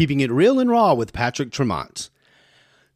Keeping It Real and Raw with Patrick Tremont.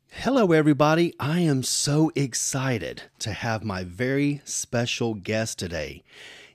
Hello, everybody. I am so excited to have my very special guest today.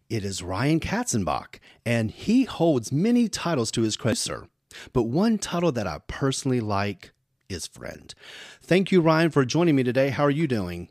It is Ryan Katzenbach, and he holds many titles to his credit, sir. But one title that I personally like is friend. Thank you, Ryan, for joining me today. How are you doing?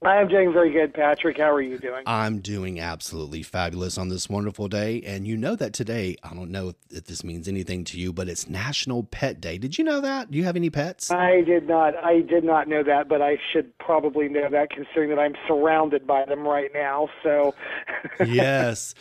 I am doing very good, Patrick. How are you doing? I'm doing absolutely fabulous on this wonderful day. And you know that today, I don't know if, if, this means anything to you, but it's National Pet Day. Did you know that? Do you have any pets? I did not. I did not know that, but I should probably know that considering that I'm surrounded by them right now. So, yes.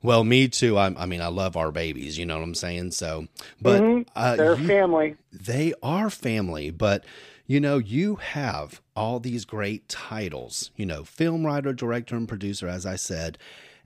Well, me too. I, I, mean, I love our babies. You know what I'm saying? So, but mm-hmm. uh, they're you, family. They are family, but you know, you have all these great titles, you know, film writer, director, and producer, as I said.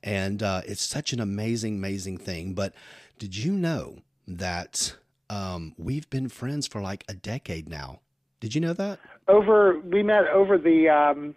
And uh, it's such an amazing, amazing thing. But did you know that um, we've been friends for like a decade now? Did you know that? Over, we met over the, um,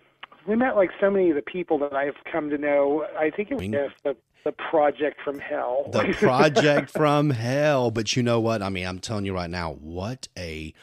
we met like so many of the people that I've come to know. I think it was the the project from hell. The project from hell. But you know what? I mean, I'm telling you right now, what a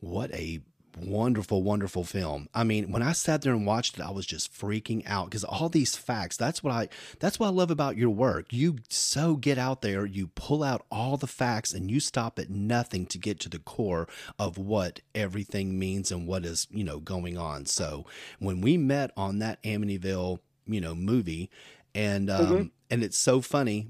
what a wonderful, wonderful film. I mean, when I sat there and watched it, I was just freaking out because all these facts, that's what I that's what I love about your work. You so get out there, you pull out all the facts and you stop at nothing to get to the core of what everything means and what is, you know, going on. So when we met on that Amityville, you know, movie and um mm-hmm. and it's so funny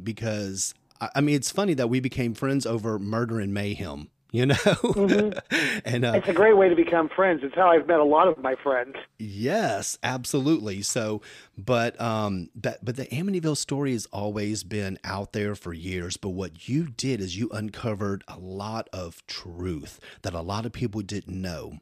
because I mean, it's funny that we became friends over murder and mayhem you know? Mm-hmm. and uh, it's a great way to become friends. It's how i've met a lot of my friends. Yes absolutely. So but um but but the amityville story has always been out there for years but what you did is you uncovered a lot of truth that a lot of people didn't know.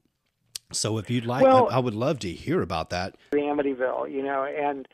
So if you'd like well, I, I, would love to hear about that. The amityville you know and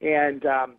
and um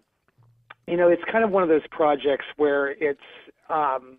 you know it's kind of one of those projects where it's um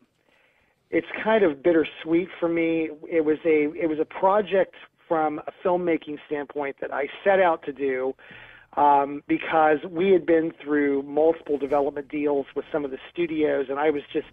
it's kind of bittersweet for me. It was a it was a project from a filmmaking standpoint that I set out to do um, because we had been through multiple development deals with some of the studios, and I was just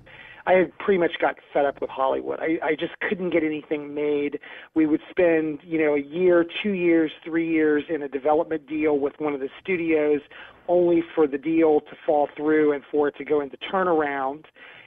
I had pretty much got fed up with Hollywood. I, I just couldn't get anything made. We would spend, you know, a year, two years, three years in a development deal with one of the studios, only for the deal to fall through and for it to go into turnaround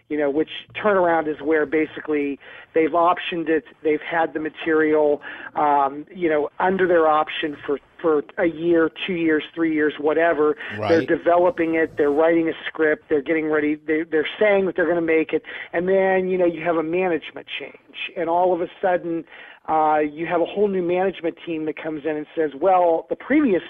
you know, which turnaround is where basically they've optioned it, they've had the material, um, you know, under their option for for a year, two years, three years, whatever. Right. They're developing it. They're writing a script. They're getting ready. They're, they're saying that they're going to make it, and then you know you have a management change, and all of a sudden uh, you have a whole new management team that comes in and says, well, the previous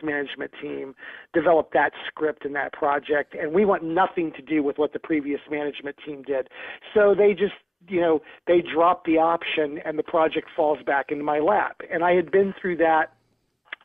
management team developed that script and that project, and we want nothing to do with what the previous management team did. So they just you know they drop the option and the project falls back into my lap and i had been through that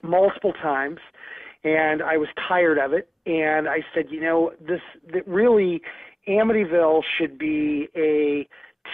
multiple times and i was tired of it and i said you know this that really amityville should be a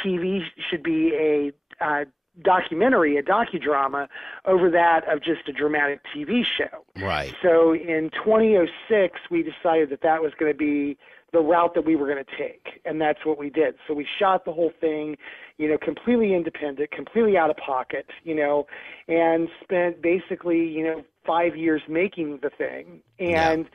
tv should be a uh, documentary, a docudrama, over that of just a dramatic TV show. Right. So in 2006, we decided that that was going to be the route that we were going to take, and that's what we did. So we shot the whole thing, you know, completely independent, completely out of pocket, you know, and spent basically, you know, five years making the thing. And, yeah.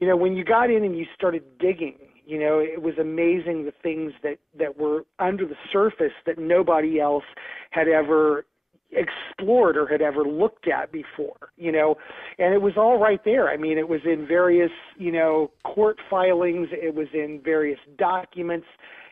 you know, when you got in and you started digging you know, it was amazing the things that that were under the surface that nobody else had ever explored or had ever looked at before, you know, and it was all right there. I mean, it was in various, you know, court filings, it was in various documents,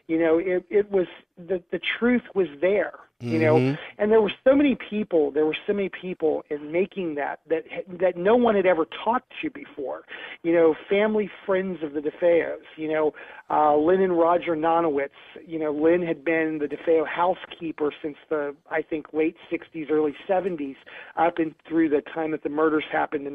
you know, it, it was the the truth was there you know? Mm-hmm. and there were so many people there were so many people in making that that that no one had ever talked to before. You know family friends of the DeFeos you know uh Lynn and Roger Nonowitz you know Lynn had been the DeFeo housekeeper since the I think late 60s early 70s up and through the time that the murders happened in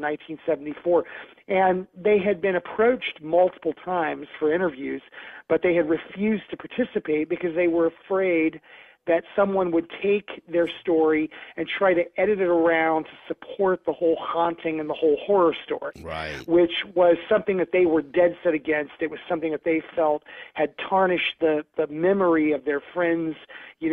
1974 and they had been approached multiple times for interviews but they had refused to participate because they were afraid that someone would take their story and try to edit it around to support the whole haunting and the whole horror story. Right. Which was something that they were dead set against. It was something that they felt had tarnished the, the memory of their friends, you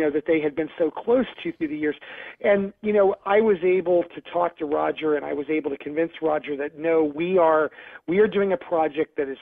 know, that they had been so close to through the years. And, you know, I was able to talk to Roger and I was able to convince Roger that no, we are we are doing a project that is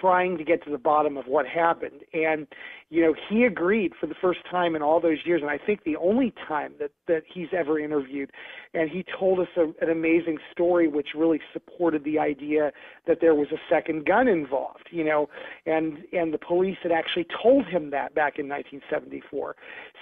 trying to get to the bottom of what happened. And, you know, he agreed for the first time in all those years, and I think the only time that, that he's ever interviewed. And he told us a, an amazing story which really supported the idea that there was a second gun involved, you know, and, and the police had actually told him that back in 1974.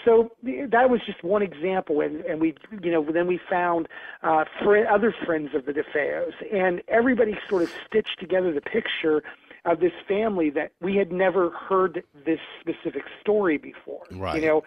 So that was just one example. And, and we, you know, then we found uh, fr- other friends of the DeFeos, and everybody sort of stitched together the picture of this family that we had never heard this specific story before. Right. You know,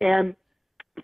and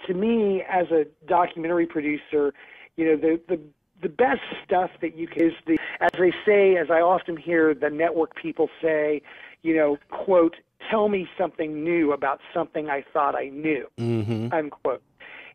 to me, as a documentary producer, you know, the the the best stuff that you can is the as they say, as I often hear the network people say, you know, quote, tell me something new about something I thought I knew, Mm-hmm. unquote.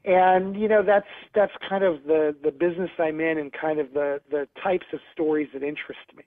And you know that's that's kind of the the business I'm in, and kind of the the types of stories that interest me.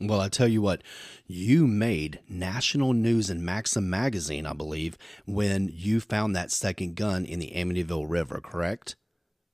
Well, I tell you what, you made national news in Maxim magazine, I believe, when you found that second gun in the Amityville River, correct?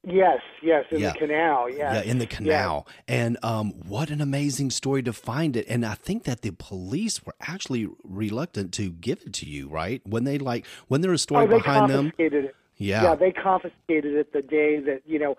Yes, yes, in Yeah. the canal. Yes. Yeah, in the canal. And um, what an amazing story to find it. And I think that the police were actually reluctant to give it to you, right? When they like, when there was a story Oh, behind them. it. Yeah. Yeah, they confiscated it the day that you know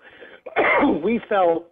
we felt.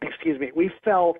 Excuse me. We felt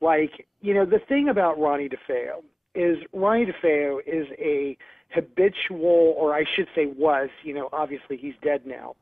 like you know the thing about Ronnie DeFeo is Ronnie DeFeo is a habitual, or I should say was. You know, obviously he's dead now.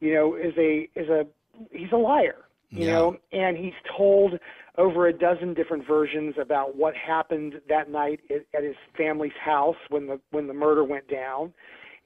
You know, is a is a he's a liar. You Yeah. know, and he's told over a dozen different versions about what happened that night at, at his family's house when the when the murder went down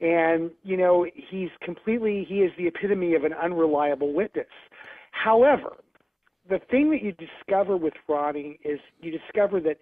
and you know he's completely he is the epitome of an unreliable witness however the thing that you discover with ronnie is you discover that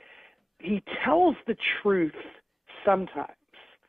he tells the truth sometimes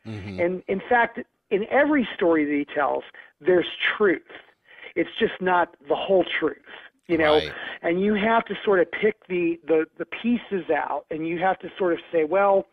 Mhm. and in fact in every story that he tells there's truth it's just not the whole truth you know Right. and you have to sort of pick the, the the pieces out and you have to sort of say well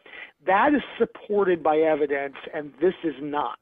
that is supported by evidence and this is not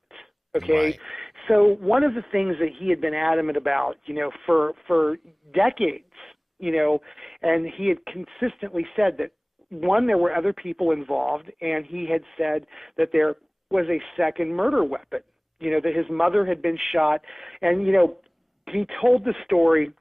okay Right. so one of the things that he had been adamant about you know for for decades you know and he had consistently said that one there were other people involved and he had said that there was a second murder weapon you know that his mother had been shot and you know he told the story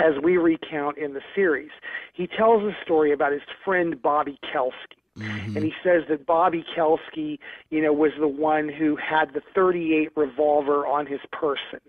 as we recount in the series. He tells a story about his friend Bobby Kelske. Mhm. And he says that Bobby Kelske, you know, was the one who had the 38 revolver on his person.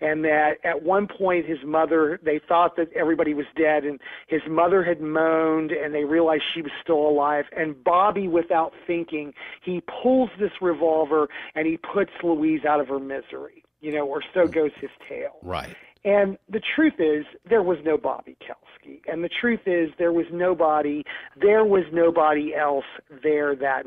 And that at one point his mother, they thought that everybody was dead and his mother had moaned and they realized she was still alive. And Bobby, without thinking, he pulls this revolver and he puts Louise out of her misery, you know, or so goes his tale. Right. And the truth is, there was no Bobby Kelske. And the truth is, there was nobody, there was nobody else there that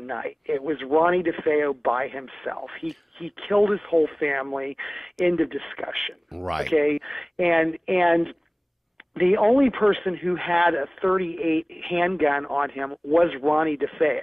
night. It was Ronnie DeFeo by himself. He he killed his whole family. End of discussion. Right. Okay. And and the only person who had a 38 handgun on him was Ronnie DeFeo.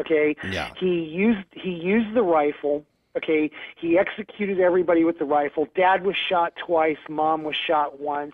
Okay. Yeah. He used he used the rifle. Okay, he executed everybody with the rifle. Dad was shot twice. Mom was shot once.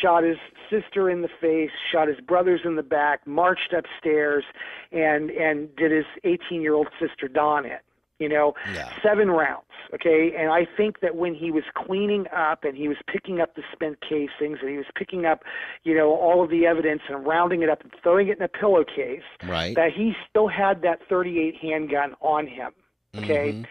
Shot his sister in the face. Shot his brothers in the back. Marched upstairs, and and did his 18-year-old sister Dawn it You know, Yeah. seven rounds. Okay, and I think that when he was cleaning up and he was picking up the spent casings and he was picking up, you know, all of the evidence and rounding it up and throwing it in a pillowcase, Right. that he still had that 38 handgun on him. Okay, Mhm.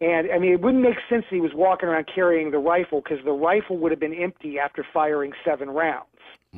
And I mean it wouldn't make sense that he was walking around carrying the rifle because the rifle would have been empty after firing seven rounds.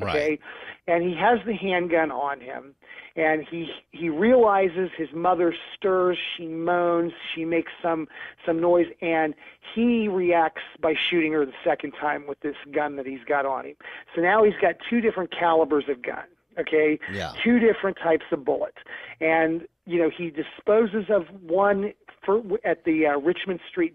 Okay, Right. and he has the handgun on him, and he he realizes his mother stirs, she moans, she makes some some noise, and he reacts by shooting her the second time with this gun that he's got on him. So now he's got two different calibers of gun. Okay, Yeah. two different types of bullets, and you know he disposes of one for, at the uh, Richmond Street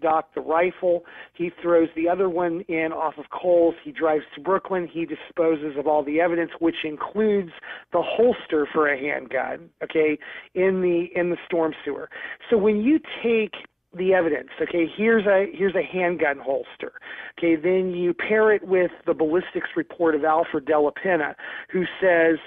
dock, the rifle. He throws the other one in off of Coles. He drives to Brooklyn. He disposes of all the evidence, which includes the holster for a handgun. Okay, in the in the storm sewer. So when you take the evidence. Okay, here's a here's a handgun holster. Okay, then you pair it with the ballistics report of Alfred Della Penna, who says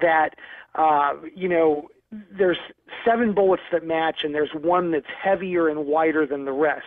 that uh, you know there's seven bullets that match, and there's one that's heavier and wider than the rest.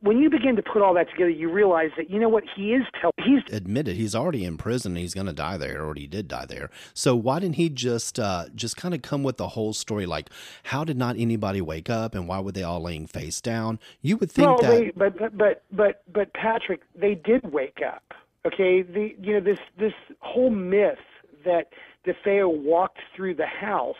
When you begin to put all that together, you realize that you know what he is telling. He's admitted he's already in prison and he's going to die there or he did die there so why didn't he just uh just kind of come with the whole story like how did not anybody wake up and why were they all laying face down you would think well, that they, but but but but but Patrick, they did wake up. Okay, the you know this this whole myth that DeFeo walked through the house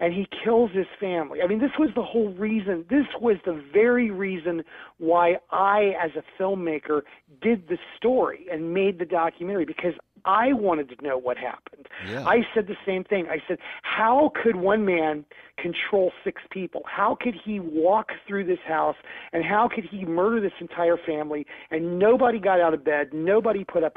and he kills his family. I mean, this was the whole reason. This was the very reason why I, as a filmmaker, did the story and made the documentary because I wanted to know what happened. Yeah. I said the same thing. I said, how could one man control six people? How could he walk through this house and how could he murder this entire family and nobody got out of bed, nobody put up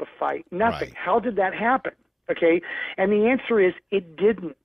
a fight, nothing? Right. How did that happen? Okay? And the answer is it didn't.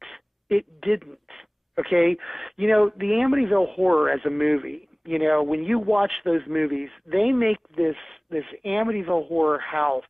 It didn't. Okay? You know, the Amityville horror as a movie, you know, when you watch those movies, they make this this Amityville horror house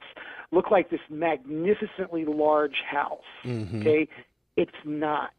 look like this magnificently large house. Mhm. Okay? It's not.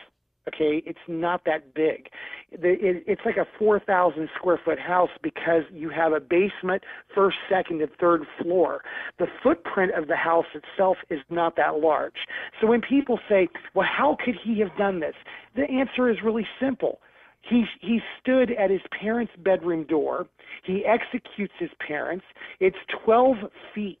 Okay? It's not that big. It's like a 4,000 square foot house because you have a basement, first, second, and third floor. The footprint of the house itself is not that large. So when people say, well, how could he have done this? The answer is really simple. He, he stood at his parents' bedroom door. He executes his parents. It's 12 feet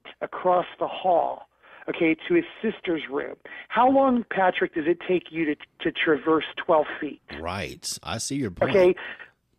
across the hall, okay, to his sister's room. How long, Patrick, does it take you to, to traverse 12 feet? right i see your point Okay.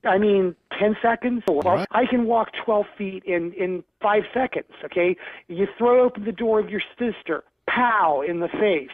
I mean, 10 seconds. Right. I can walk 12 feet in, in five seconds. Okay. You throw open the door of your sister, pow, in the face.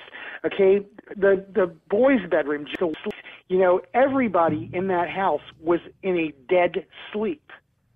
Okay. The, the boys' bedroom, just you know, everybody in that house was in a dead sleep.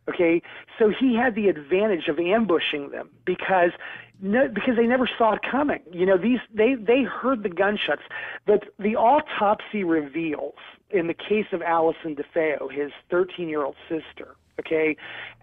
Okay. So he had the advantage of ambushing them because no, because they never saw it coming. You know, these they they heard the gunshots. But the autopsy reveals in the case of Allison DeFeo, his 13-year-old sister. Okay,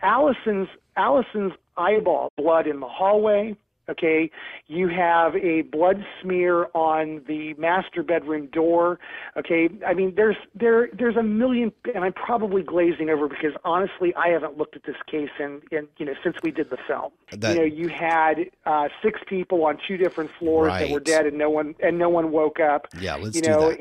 Allison's Allison's eyeball blood in the hallway. Okay, you have a blood smear on the master bedroom door. Okay, I mean there's there there's a million, and I'm probably glazing over because honestly I haven't looked at this case in, in you know since we did the film. That- you know you had uh, six people on two different floors that were dead, and no one and no one woke up. Yeah, let's you do know, that.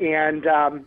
and um,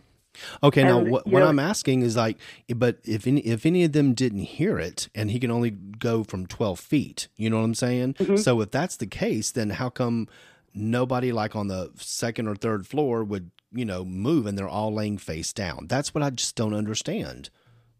Okay, now what, what know- I'm asking is like, but if any if any of them didn't hear it, and he can only go from 12 feet, you know what I'm saying? Mm-hmm. So if that's the case, then how come nobody like on the second or third floor would you know move and they're all laying face down? That's what I just don't understand.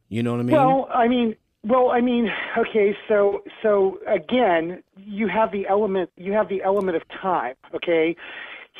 You know what I mean? Well, I mean, well, I mean, okay, so so again, you have the element you have the element of time, okay?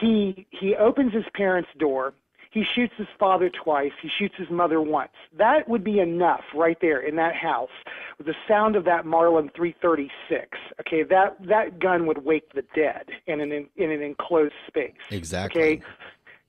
He he opens his parents' door. He shoots his father twice. He shoots his mother once. That would be enough right there in that house with the sound of that Marlin 336. Okay, that that gun would wake the dead in an in an enclosed space. exactly. Okay.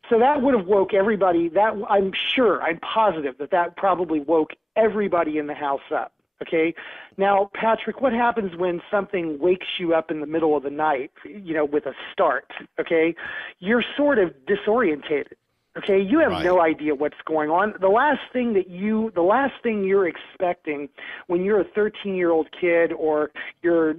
So that would have woke everybody. That I'm sure, I'm positive that that probably woke everybody in the house up. Okay. Now, Patrick, what happens when something wakes you up in the middle of the night? You know, with a start. Okay, you're sort of disorientated. Okay, you have Right. no idea what's going on. The last thing that you, the last thing you're expecting when you're a 13 year old kid or you're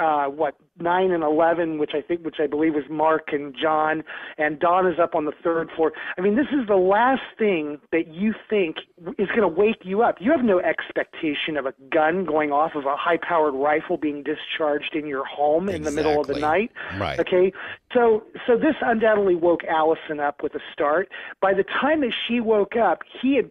uh, what nine and 11, which I think, which I believe was Marc and John, and Dawn is up on the third floor. I mean, this is the last thing that you think is going to wake you up. You have no expectation of a gun going off of a high powered rifle being discharged in your home in the middle of the Exactly. night. Right. Okay, so so this undoubtedly woke Allison up with a start. By the time that she woke up, he had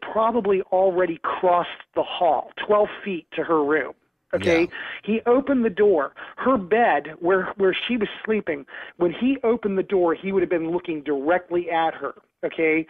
probably already crossed the hall, 12 feet to her room. Okay, Yeah. he opened the door. Her bed, where where she was sleeping, when he opened the door, he would have been looking directly at her. Okay,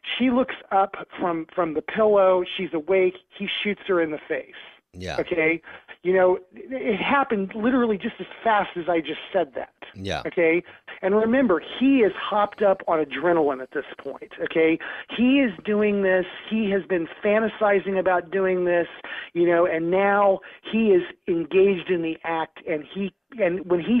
she looks up from from the pillow. She's awake. He shoots her in the face. Yeah. Okay, you know it happened literally just as fast as I just said that. Yeah. Okay. And remember, he is hopped up on adrenaline at this point. Okay. He is doing this. He has been fantasizing about doing this, you know, and now he is engaged in the act. And he, and when he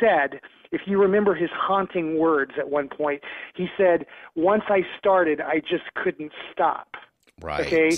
said, if you remember his haunting words at one point, he said, once I started, I just couldn't stop. Right. Okay.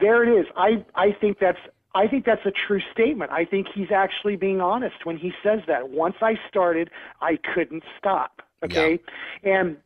There it is. I, I think that's I think that's a true statement. I think he's actually being honest when he says that. Once I started, I couldn't stop. Okay? And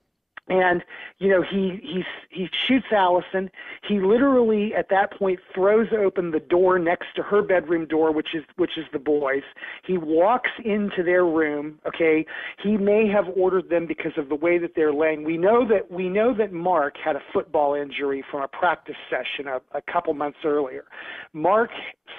and you know he he he shoots Allison. He literally at that point throws open the door next to her bedroom door, which is which is the boys. He walks into their room. Okay, he may have ordered them because of the way that they're laying. We know that we know that Marc had a football injury from a practice session a, a couple months earlier. Marc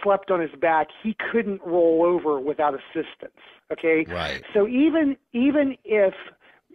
slept on his back. He couldn't roll over without assistance. Okay, Right. so even even if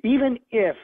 even if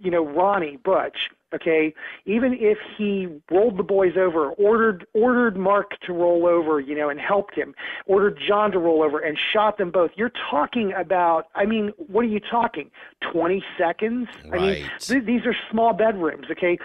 you know Ronnie Butch, okay, even if he rolled the boys over, ordered ordered Marc to roll over, you know, and helped him, ordered John to roll over and shot them both. You're talking about, I mean, what are you talking? 20 seconds? I mean, th- these are small bedrooms, okay?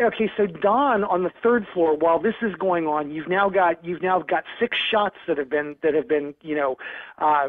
Okay, so Dawn on the third floor, while this is going on, you've now got you've now got six shots that have been that have been, you know, uh,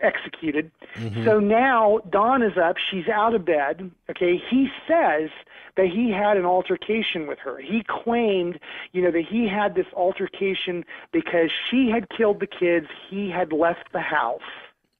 executed. Mm-hmm. So now Dawn is up. She's out of bed. Okay. He says that he had an altercation with her. He claimed, you know, that he had this altercation because she had killed the kids. He had left the house.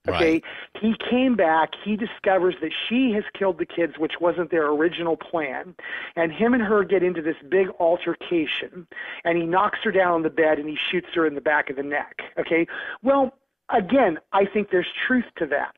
Okay. Right. He came back. He discovers that she has killed the kids, which wasn't their original plan. And him and her get into this big altercation. And he knocks her down on the bed and he shoots her in the back of the neck. Okay. Well, again, I think there's truth to that.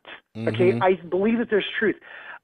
Okay. Mm-hmm. I believe that there's truth.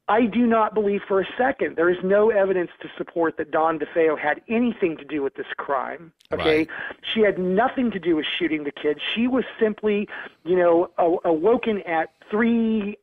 I do not believe for a second there is no evidence to support that Dawn DeFeo had anything to do with this crime. Okay, Right. she had nothing to do with shooting the kids. She was simply, you know, a- awoken at three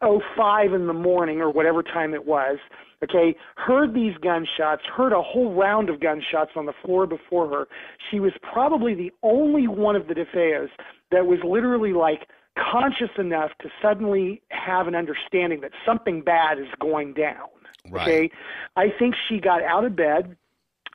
oh five in the morning or whatever time it was. Okay, heard these gunshots, heard a whole round of gunshots on the floor before her. She was probably the only one of the DeFeos that was literally like conscious enough to suddenly have an understanding that something bad is going down. Right. Okay, I think she got out of bed.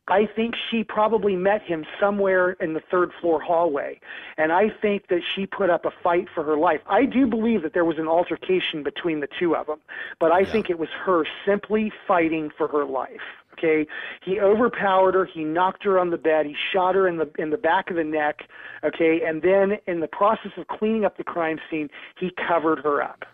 I think she probably met him somewhere in the third floor hallway. And I think that she put up a fight for her life. I do believe that there was an altercation between the two of them, but I think it was her simply fighting for her life. Okay, he overpowered her. He knocked her on the bed. He shot her in the in the back of the neck. Okay, and then in the process of cleaning up the crime scene, he covered her up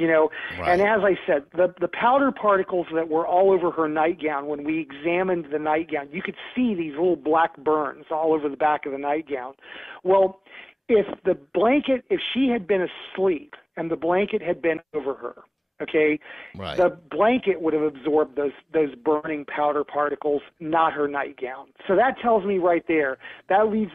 you know? And as i said the the powder particles that were all over her nightgown when we examined the nightgown you could see these little black burns all over the back of the nightgown. Well if the blanket if she had been asleep and the blanket had been over her okay? Right. the blanket would have absorbed those those burning powder particles not her nightgown. So that tells me right there that leads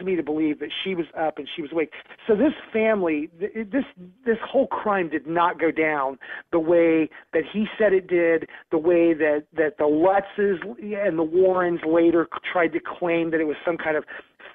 me to believe that she was up and she was awake. So this family th- this this whole crime did not go down the way that he said it did the way that that the lutzes and the warrens later tried to claim that it was some kind of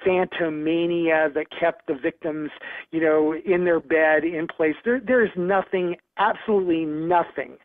phantomania that kept the victims, you know, in their bed in place. There, there is nothing, absolutely nothing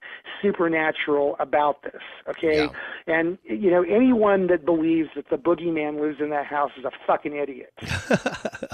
supernatural about this. Okay, Yeah. and you know, anyone that believes that the boogeyman lives in that house is a fucking idiot.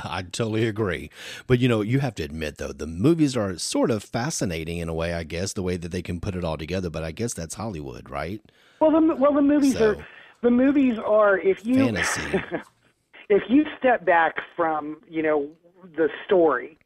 I totally agree. But you know, you have to admit though, the movies are sort of fascinating in a way, I guess, the way that they can put it all together. But I guess that's Hollywood, right? Well, the well, the movies So- are the movies are if you Fantasy. if you step back from you know the story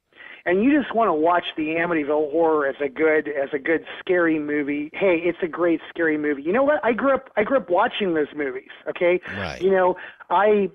and you just want to watch the Amityville Horror as a good as a good scary movie, hey, it's a great scary movie. You know what? I grew up I grew up watching those movies. Okay, Right. you know I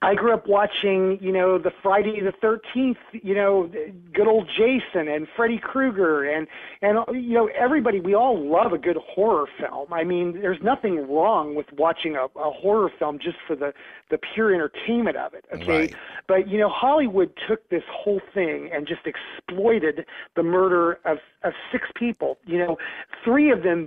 I grew up watching, you know, the Friday the Thirteenth, you know, good old Jason and Freddy Krueger and and you know everybody. We all love a good horror film. I mean, there's nothing wrong with watching a, a horror film just for the the pure entertainment of it. Okay, Right. but you know, Hollywood took this whole thing and just exploited the murder of of six people. You know, three of them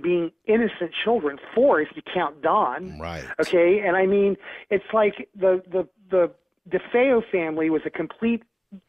being innocent children, four if you count Dawn. Right. Okay, and I mean, it's like the the the DeFeo family was a complete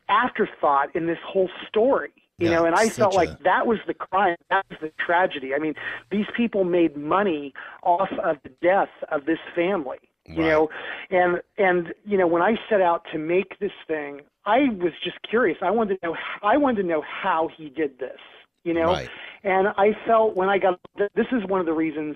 afterthought in this whole story. You Yeah, know, and I felt such like that was the crime, that was the tragedy. I mean, these people made money off of the death of this family. You know, and and you know, when I set out to make this thing, I was just curious. I wanted to know. I wanted to know how he did this. You know, Right. and I felt when I got this is one of the reasons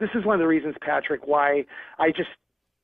this is one of the reasons Patrick why I just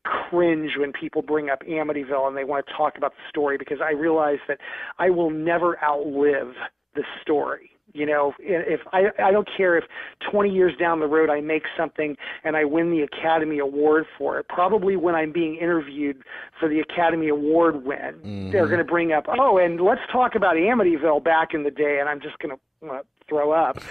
cringe when people bring up Amityville and they want to talk about the story because I realize that I will never outlive the story. You know, if I I don't care if 20 years down the road I make something and I win the Academy Award for it. Probably when I'm being interviewed for the Academy Award win, they're mm-hmm. going to bring up, "Oh, and let's talk about Amityville back in the day," and I'm just going to uh, throw up.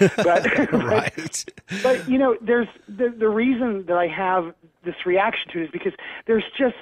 But right. but you know, there's the the reason that I have this reaction to it is because there's just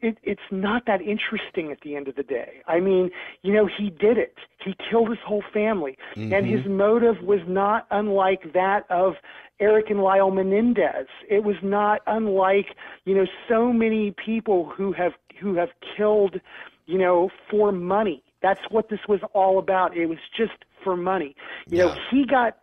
it, it's not that interesting at the end of the day. I mean, you know, he did it. He killed his whole family, and his motive was not unlike that of Eric and Lyle Menendez. It was not unlike you know so many people who have who have killed, you know, for money. That's what this was all about. It was just for money. You know, he got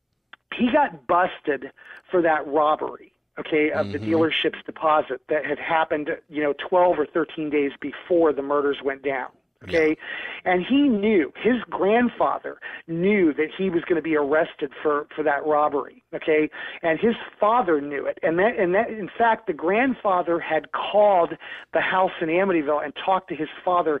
he got busted for that robbery okay of the mm-hmm. dealership's deposit that had happened you know 12 or 13 days before the murders went down okay and he knew his grandfather knew that he was going to be arrested for for that robbery okay and his father knew it and that and that in fact the grandfather had called the house in Amityville and talked to his father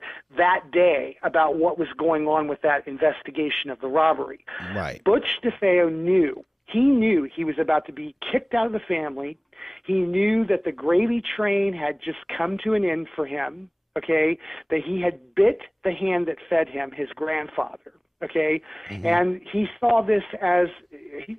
that day about what was going on with that investigation of the robbery Right. Butch DeFeo knew. He knew he was about to be kicked out of the family. He knew that the gravy train had just come to an end for him, okay? That he had bit the hand that fed him, his grandfather, okay? Mm-hmm. And he saw this as,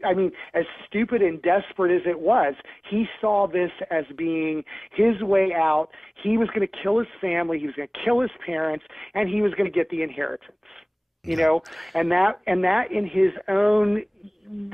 I mean, as stupid and desperate as it was, he saw this as being his way out. He was going to kill his family, he was going to kill his parents, and he was going to get the inheritance you know and that and that in his own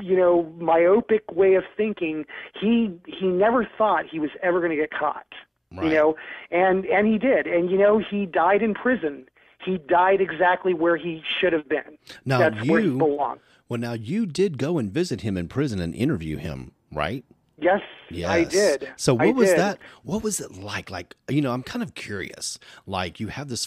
you know myopic way of thinking he he never thought he was ever going to get caught you know and and he did and you know he died in prison he died exactly where he should have been Now, that's where he you- belonged Well, now you did go and visit him in prison and interview him, right? yes, Yes. i did So what I was did. that? What was it like? Like you know, I'm kind of curious. Like you have this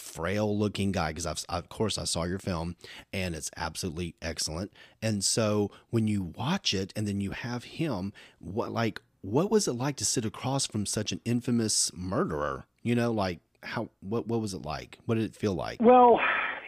frail looking guy because I've of course I saw your film and it's absolutely excellent. And so when you watch it and then you have him, what like what was it like to sit across from such an infamous murderer? You know, like how what what was it like? What did it feel like? Well,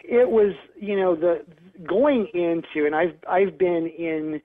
it was you know the going into and I've I've been in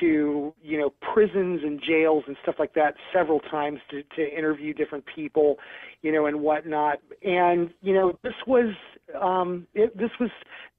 to you know prisons and jails and stuff like that several times to to interview different people, you know and whatnot. And you know this was um, it, this was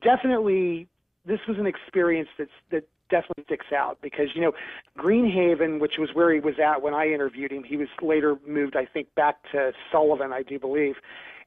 definitely this was an experience that's that definitely sticks out because you know Green Haven, which was where he was at when I interviewed him, he was later moved, I think, back to Sullivan, I do believe,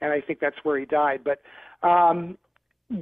and I think that's where he died. But um,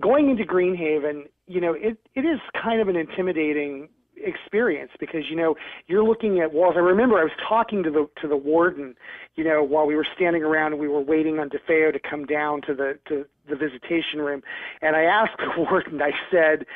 going into Green Haven, you know, it, it is kind of an intimidating experience because you know you're looking at walls. I remember I was talking to the to the warden, you know, while we were standing around and we were waiting on DeFeo to come down to the to the visitation room, and I asked the warden. I said,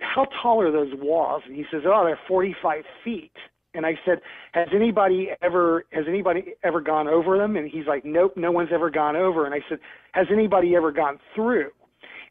"How tall are those walls?" And he says, "Oh, they're 45 feet." And I said, "Has anybody ever has anybody ever gone over them?" And he's like, "Nope, no one's ever gone over." And I said, "Has anybody ever gone through?"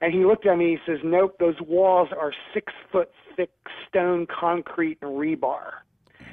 And he looked at me. And he says, "Nope, those walls are six foot thick stone, concrete, and rebar."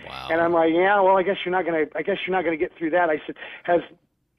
Wow. And I'm like, "Yeah, well, I guess you're not gonna. I guess you're not gonna get through that." I said, "Has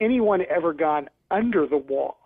anyone ever gone under the wall?"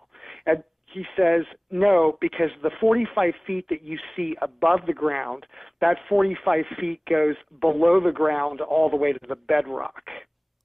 And he says, "No, because the 45 feet that you see above the ground, that 45 feet goes below the ground all the way to the bedrock."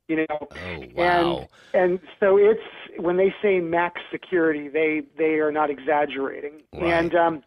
You know, Oh wow. and and so it's when they say max security, they they are not exaggerating. Right. And um,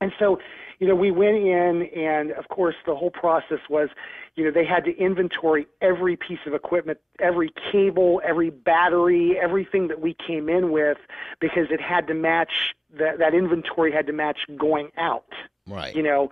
and so, you know, we went in, and of course, the whole process was, you know, they had to inventory every piece of equipment, every cable, every battery, everything that we came in with, because it had to match that that inventory had to match going out right. you know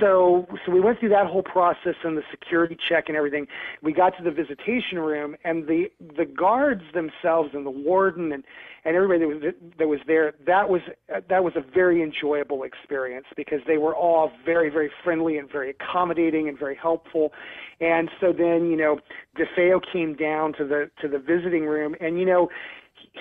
so so we went through that whole process and the security check and everything we got to the visitation room and the the guards themselves and the warden and and everybody that was that was there that was that was a very enjoyable experience because they were all very very friendly and very accommodating and very helpful and so then you know DeFeo came down to the to the visiting room and you know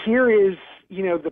here is you know the the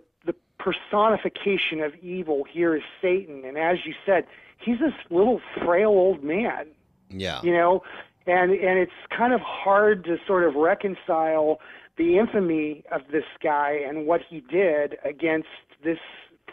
personification of evil here is Satan. And as you said he's this little frail old man yeah. you know? And and it's kind of hard to sort of reconcile the infamy of this guy and what he did against this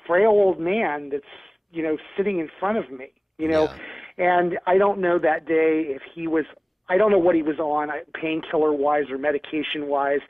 frail old man that's you know sitting in front of me you know? And i don't know that day if he was i don't know what he was on, painkiller wise or medication wise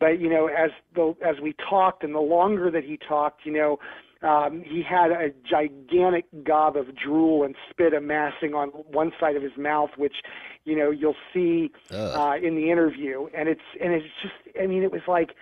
but you know as the as we talked and the longer that he talked you know um, he had a gigantic gob of drool and spit amassing on one side of his mouth, which, you know, you'll see uh, in the interview. And it's and it's just, I mean, it was like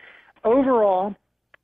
overall,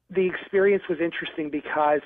the experience was interesting because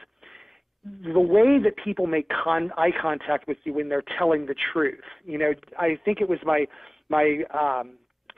the way that people make con- eye contact with you when they're telling the truth. You know, I think it was my my um,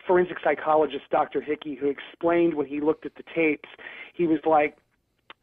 forensic psychologist, Dr. Hickey, who explained when he looked at the tapes. He was like,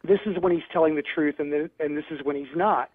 "This is when he's telling the truth, and the, and this is when he's not."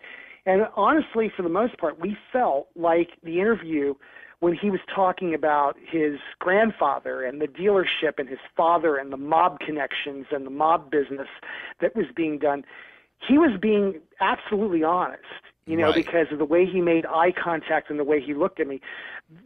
And honestly, for the most part, we felt like the interview when he was talking about his grandfather and the dealership and his father and the mob connections and the mob business that was being done, he was being absolutely honest, you know, Right. because of the way he made eye contact and the way he looked at me.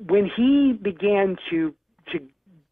When he began to to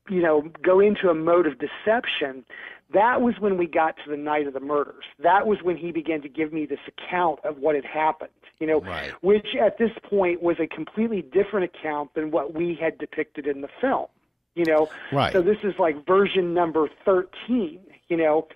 you know go into a mode of deception, that was when we got to the night of the murders. That was when he began to give me this account of what had happened. You know, Right. which at this point was a completely different account than what we had depicted in the film. You know, Right. so this is like version number 13, you know.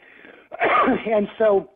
and so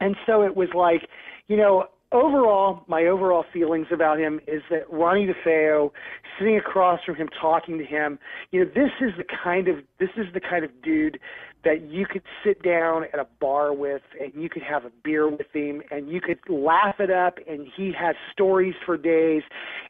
and so it was like, you know, overall, my overall feelings about him is that Ronnie DeFeo, sitting across from him, talking to him, you know, this is the kind of this is the kind of dude that you could sit down at a bar with and you could have a beer with him and you could laugh it up and he has stories for days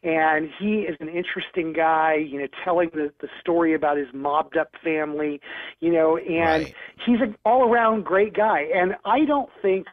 and he is an interesting guy, you know, telling the, the story about his mobbed up family, you know, and Right. he's an all around great guy. And I don't think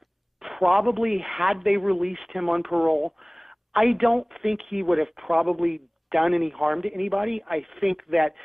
probably had they released him on parole, I don't think he would have probably done any harm to anybody. I think that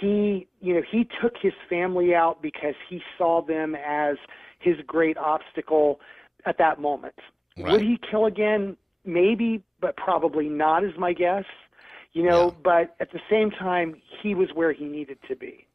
he, you know, he took his family out because he saw them as his great obstacle at that moment. Right. Would he kill again? Maybe, but probably not is my guess. You know, Yeah. but at the same time, he was where he needed to be.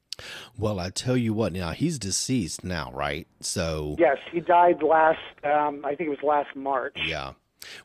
Well, I tell you what. Now he's deceased now, right? So Yes, he died last. Um, I think it was last March. Yeah.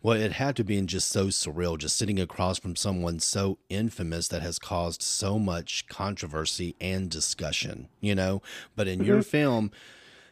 Well, it had to be just so surreal, just sitting across from someone so infamous that has caused so much controversy and discussion, you know? But in your film,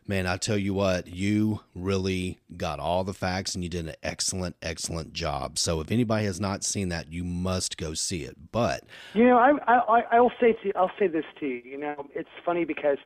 man, I tell you what, you really got all the facts and you did an excellent, excellent job. So if anybody has not seen that, you must go see it. But You know, I, I, I'll say to, I'll say this to you. You know, it's funny because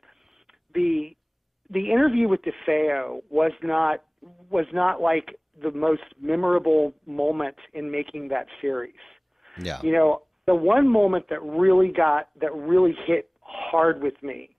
the the interview with DeFeo was not was not like the most memorable moment in making that series. yeah, You know, the one moment that really got that really hit hard with me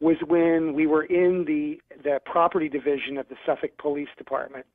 was when we were in the the property division of the Suffolk Police Department,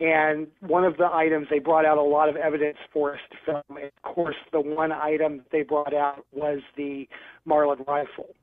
and one of the items they brought out a lot of evidence for us to film. And of course, the one item they brought out was the Marlin rifle,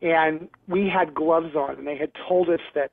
and we had gloves on, and they had told us that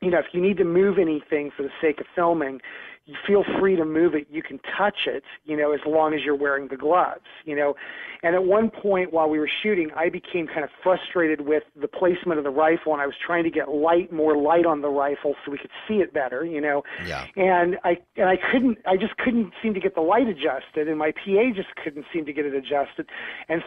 you know, if you need to move anything for the sake of filming, you feel free to move it. You can touch it, you know, as long as you're wearing the gloves, you know. And at one point while we were shooting, I became kind of frustrated with the placement of the rifle, and I was trying to get light, more light on the rifle so we could see it better, you know. yeah, And I and I couldn't, I just couldn't seem to get the light adjusted, and my PA just couldn't seem to get it adjusted. And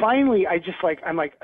finally, I just like, I'm like,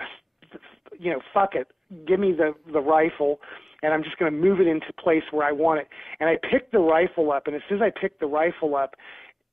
you know, fuck it, give me the the rifle, and I'm just going to move it into place where I want it. And I picked the rifle up, and as soon as I picked the rifle up,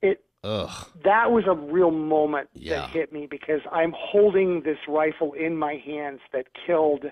it Ugh. that was a real moment Yeah. that hit me because I'm holding this rifle in my hands that killed,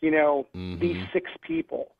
you know, these Mm-hmm. six people.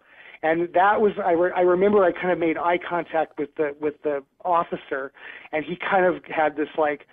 And that was I, re- I remember I kind of made eye contact with the with the officer, and he kind of had this like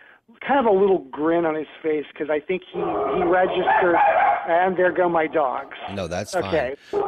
kind of a little grin on his face because I think he he registered. And there go my dogs. No, that's Okay. fine.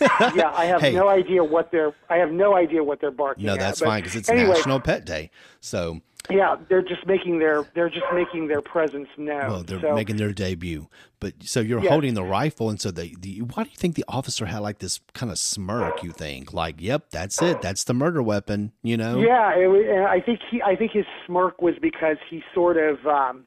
Yeah, I have Hey. no idea what they're I have no idea what they're barking No, that's but fine because it's anyway, National Pet Day. So, yeah, they're just making their they're just making their presence known. well, they're so, making their debut. But so you're Yes. holding the rifle, and so they, the, why do you think the officer had like this kind of smirk? You think like, yep, that's it, that's the murder weapon. You know? Yeah, it, I think he I think his smirk was because he sort of um,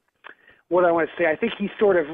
what I want to say. I think he sort of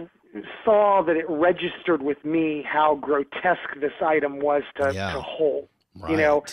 saw that it registered with me how grotesque this item was to, Yeah. to hold. You know,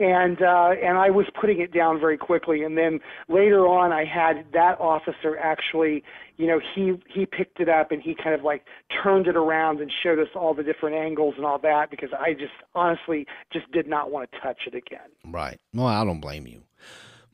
and uh, and I was putting it down very quickly. And then later on, I had that officer actually, you know, he he picked it up and he kind of like turned it around and showed us all the different angles and all that because I just honestly just did not want to touch it again. Right. Well, I don't blame you.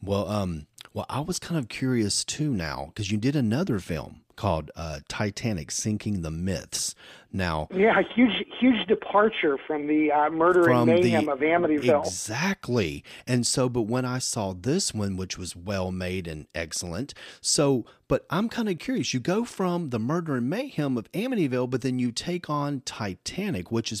Well, um, well, I was kind of curious too now because you did another film called uh, Titanic: Sinking the Myths. Now, Yeah, huge huge departure from the uh, murder from and mayhem the of Amityville. exactly, and so, but when I saw this one, which was well made and excellent, so, but I'm kind of curious. You go from the murder and mayhem of Amityville, but then you take on Titanic, which has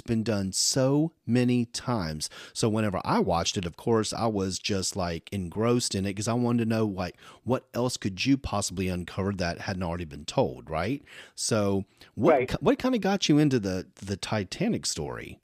been done so many times. So whenever I watched it, of course, I was just like engrossed in it because I wanted to know like what else could you possibly uncover that hadn't already been told, right? So what Right. what kind of got you into the the Titanic story?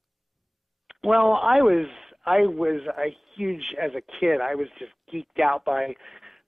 Well, I was I was a huge as a kid. I was just geeked out by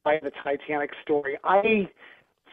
by the Titanic story. I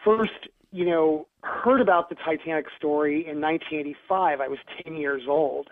first, you know, heard about the Titanic story in 1985. I was 10 years old,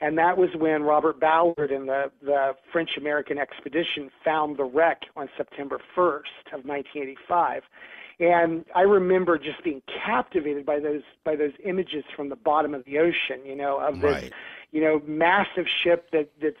and that was when Robert Ballard and the the French American expedition found the wreck on September 1st of 1985. And I remember just being captivated by those by those images from the bottom of the ocean, you know, of this Right. you know, massive ship that that's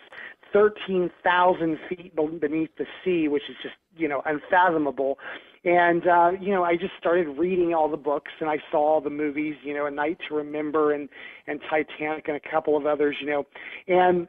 13,000 feet be- beneath the sea, which is just, you know, unfathomable. And, uh, you know, I just started reading all the books and I saw all the movies, you know, A Night to Remember and, and Titanic and a couple of others, you know. And,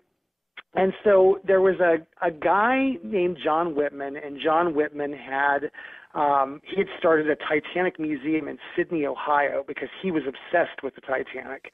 and so there was a, a guy named John Whitman, and John Whitman had um, he had started a Titanic museum in Sidney, Ohio, because he was obsessed with the Titanic.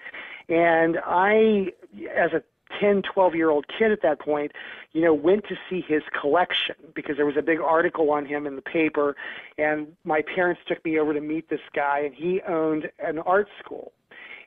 And I, as a 10, 12 year old kid at that point, you know, went to see his collection because there was a big article on him in the paper. And my parents took me over to meet this guy, and he owned an art school.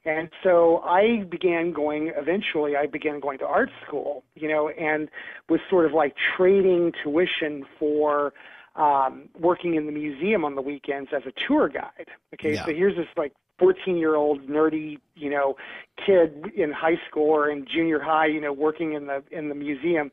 And so I began going, eventually, I began going to art school, you know, and was sort of like trading tuition for um, working in the museum on the weekends as a tour guide. Okay, Yeah. so here's this like 14 year old nerdy, you know, kid in high school or in junior high, you know, working in the in the museum.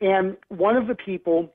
And one of the people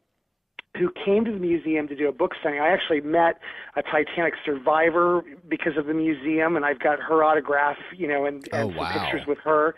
who came to the museum to do a book signing. I actually met a Titanic survivor because of the museum, and I've got her autograph, you know, and, and Oh, some wow. pictures with her.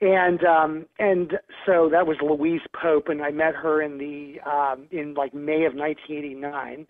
And um, and so that was Louise Pope, and I met her in the um, in like May of 1989.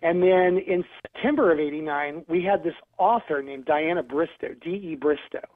And then in September of '89, we had this author named Diana Bristow, D.E. Bristow,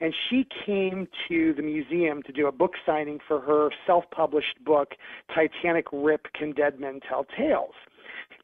and she came to the museum to do a book signing for her self-published book, Titanic Rip Can Dead Men Tell Tales.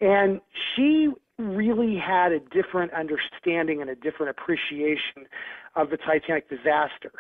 And she really had a different understanding and a different appreciation of the Titanic disaster.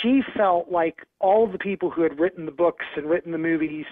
She felt like all of the people who had written the books and written the movies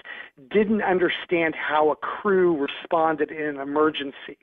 didn't understand how a crew responded in an emergency.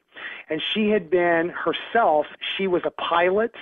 And she had been herself, she was a pilot.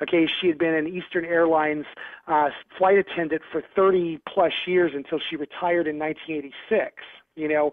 Okay, she had been an Eastern Airlines uh, flight attendant for 30 plus years until she retired in 1986 you know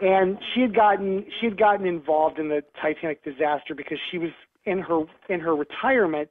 and she had gotten she had gotten involved in the titanic disaster because she was in her in her retirement,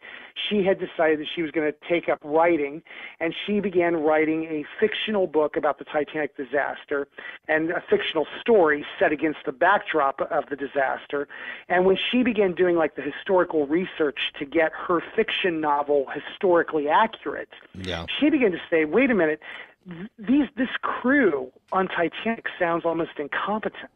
she had decided that she was going to take up writing, and she began writing a fictional book about the Titanic disaster, and a fictional story set against the backdrop of the disaster. And when she began doing like the historical research to get her fiction novel historically accurate, Yeah. she began to say, "Wait a minute." th- These this crew on Titanic sounds almost incompetent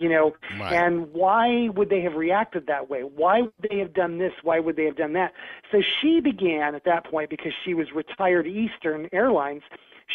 you know Right. and why would they have reacted that way? Why would they have done this? Why would they have done that? So she began at that point because she was retired eastern airlines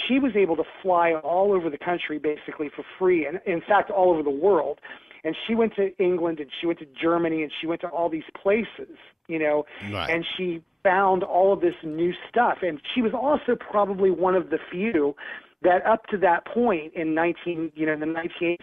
she was able to fly all over the country basically for free and in fact all over the world. And she went to england and she went to germany and she went to all these places you know Right. and she found all of this new stuff. And she was also probably one of the few that up to that point in 19 you know the 1980s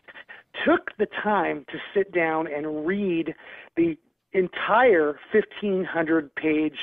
took the time to sit down and read the entire 1500 page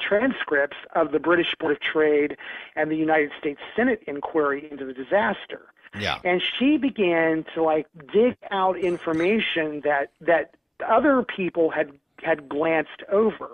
transcripts of the British Board of Trade and the United States Senate inquiry into the disaster Yeah. and she began to like dig out information that that other people had had glanced over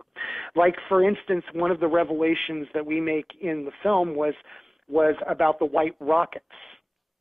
like for instance one of the revelations that we make in the film was was about the white rockets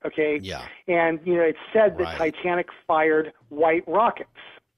okay Yeah. and you know it said that Titanic fired white rockets.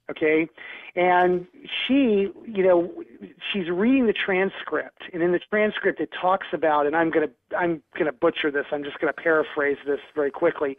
Okay, and she, you know, she's reading the transcript, and in the transcript it talks about, and I'm gonna I'm gonna butcher this. I'm just gonna paraphrase this very quickly.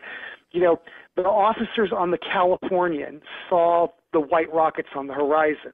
You know, the officers on the Californian saw the white rockets on the horizon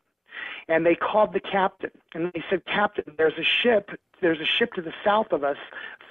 and they called the captain. And they said captain there's a ship there's a ship to the south of us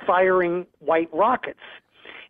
firing white rockets.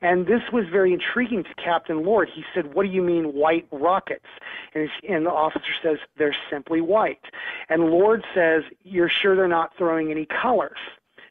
And this was very intriguing to captain lord. He said what do you mean white rockets? And, and the officer says they're simply white. And lord says you're sure they're not throwing any colors?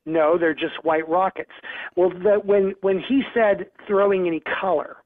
No they're just white rockets. Well the, when when he said throwing any color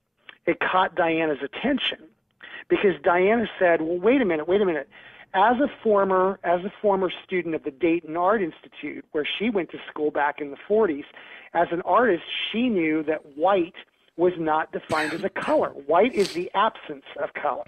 it caught diana's attention because Diana said, "Well, wait a minute, wait a minute. As a former as a former student of the Dayton Art Institute, where she went to school back in the 40s, as an artist, she knew that white was not defined as a color. White is the absence of color.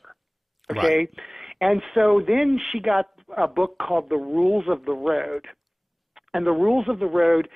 Okay? Right. And so then she got a book called The Rules of the Road. And the Rules of the Road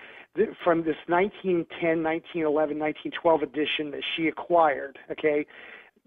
from this 1910, 1911, 1912 edition that she acquired, okay?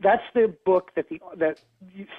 That's the book that the that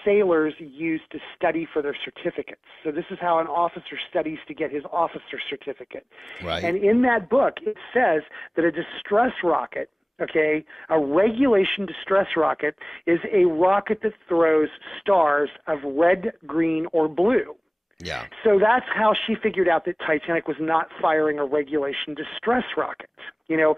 sailors use to study for their certificates. So this is how an officer studies to get his officer certificate. Right. And in that book, it says that a distress rocket, okay, a regulation distress rocket, is a rocket that throws stars of red, green, or blue. Yeah. So that's how she figured out that Titanic was not firing a regulation distress rocket, you know.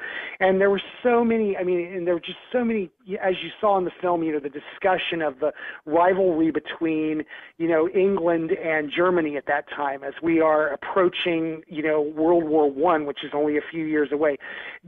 And there were so many, I mean, and there were just so many, as you saw in the film, you know, the discussion of the rivalry between, you know, England and Germany at that time as we are approaching, you know, World War One, which is only a few years away.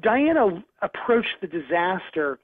Diana approached the disaster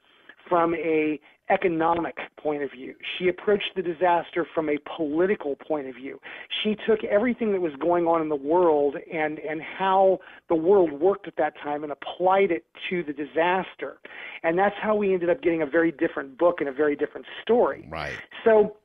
from a economic point of view. She approached the disaster from a political point of view. She took everything that was going on in the world and and how the world worked at that time and applied it to the disaster. And that's how we ended up getting a very different book and a very different story. Right. So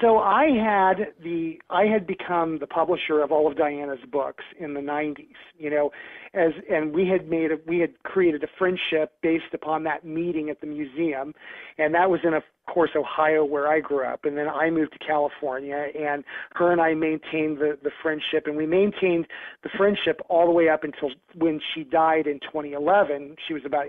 so I had the I had become the publisher of all of Diana's books in the 90s, you know, as and we had made a, we had created a friendship based upon that meeting at the museum, and that was in of course Ohio where I grew up, and then I moved to California, and her and I maintained the the friendship, and we maintained the friendship all the way up until when she died in 2011. She was about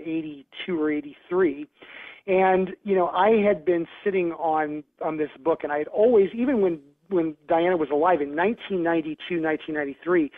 82 or 83 and you know i had been sitting on on this book and i had always even when when diana was alive in 1992 1993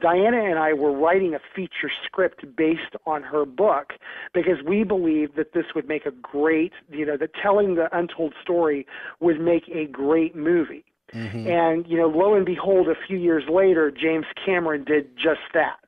diana and i were writing a feature script based on her book because we believed that this would make a great you know that telling the untold story would make a great movie. Mhm. and you know lo and behold a few years later james cameron did just that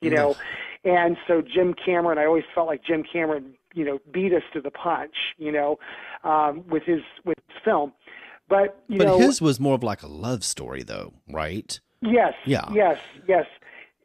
you know. And so jim cameron i always felt like jim cameron you know beat us to the punch you know um with his with his film but you But know his was more of like a love story, though, right? Yes. Yeah. Yes. Yes.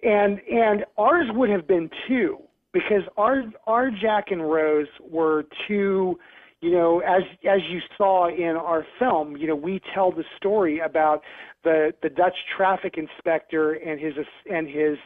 And and ours would have been two because our our Jack and Rose were two, you know, as as you saw in our film, you know, we tell the story about the the Dutch traffic inspector and his and his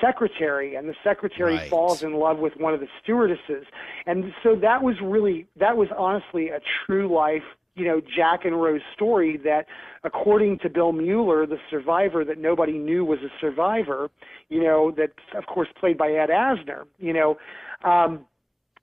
secretary and the secretary Right. falls in love with one of the stewardesses and so that was really that was honestly a true life you know jack and rose story that according to bill mueller the survivor that nobody knew was a survivor you know that of course played by ed asner you know um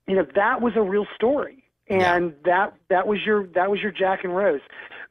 you know that was a real story and that that was your that was your jack and rose.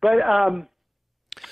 But um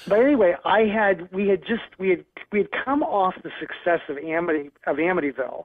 but anyway, I had we had just we had we had come off the success of Amity of Amityville,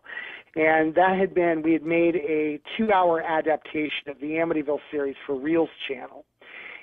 and that had been we had made a two-hour adaptation of the Amityville series for Reelz channel,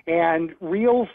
and Reelz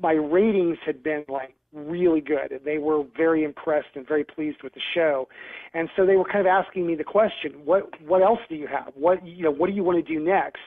my ratings had been like really good, and they were very impressed and very pleased with the show, and so they were kind of asking me the question, what what else do you have? What you know what do you want to do next?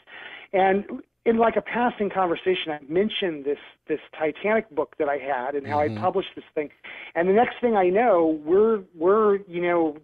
And in like a passing conversation, I mentioned this this Titanic book that I had and how I mm-hmm. published this thing, and the next thing I know, we're we're you know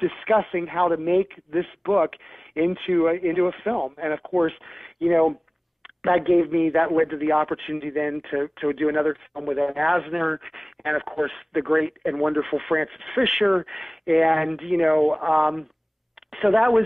discussing how to make this book into a, into a film, and of course, you know. That gave me that led to the opportunity then to to do another film with Ed Asner, and of course the great and wonderful Frances Fisher, and you know um, so that was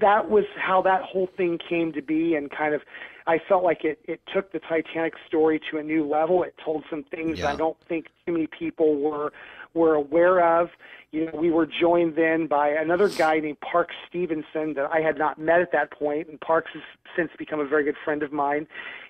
that was how that whole thing came to be and kind of I felt like it it took the Titanic story to a new level. It told some things Yeah. I don't think too many people were were aware of. You know, we were joined then by another guy named Parks Stevenson that I had not met at that point, and Parks has since become a very good friend of mine.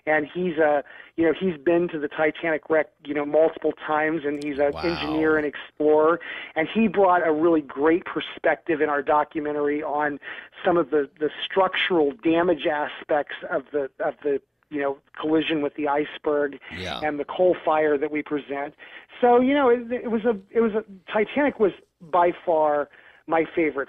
And he's a, you know, he's been to the Titanic wreck, you know, multiple times, and he's an Wow. engineer and explorer. And he brought a really great perspective in our documentary on some of the the structural damage aspects of the of the you know collision with the iceberg Yeah. and the coal fire that we present. So you know, it, it was a it was a Titanic was by far my favorite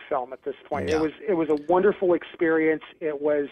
film at this point. Yeah. It was it was a wonderful experience. It was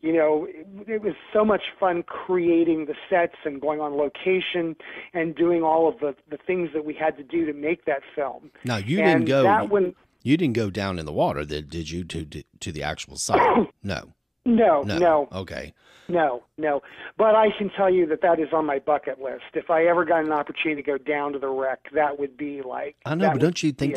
you know it, it was so much fun creating the sets and going on location and doing all of the the things that we had to do to make that film. Now you and didn't go. that one you didn't go down in the water, did, did you? To, to to the actual site? No. No, No. no, Okay. No, no. But I can tell you that that is on my bucket list. If I ever got an opportunity to go down to the wreck, that would be like. I know, but don't you think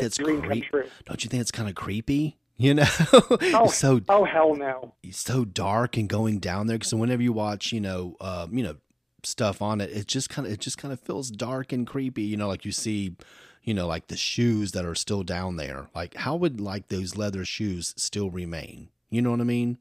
that's creepy? Don't you think it's kind of creepy? You know, Oh, so oh hell no. it's so dark and going down there. So whenever you watch, you know, um, you know, stuff on it, it just kind of it just kind of feels dark and creepy. You know, like you see, you know, like the shoes that are still down there. Like how would like those leather shoes still remain? You know what I mean?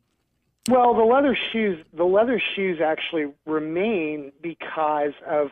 Well, the leather shoes, the leather shoes actually remain because of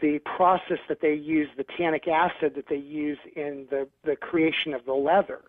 the process that they use, the tannic acid that they use in the the creation of the leather.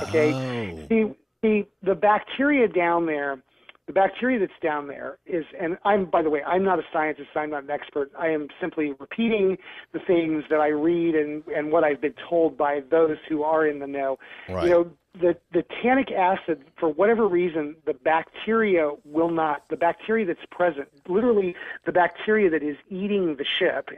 Okay. Oh, the the the bacteria down there the bacteria that's down there is and i'm by the way i'm not a scientist i'm not an expert i am simply repeating the things that i read and and what i've been told by those who are in the know Right. you know the the tannic acid for whatever reason the bacteria will not the bacteria that's present literally the bacteria that is eating the ship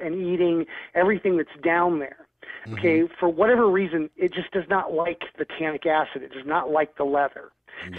and eating everything that's down there mm-hmm. okay for whatever reason it just does not like the tannic acid. It does not like the leather.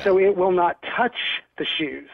So it will not touch the shoes.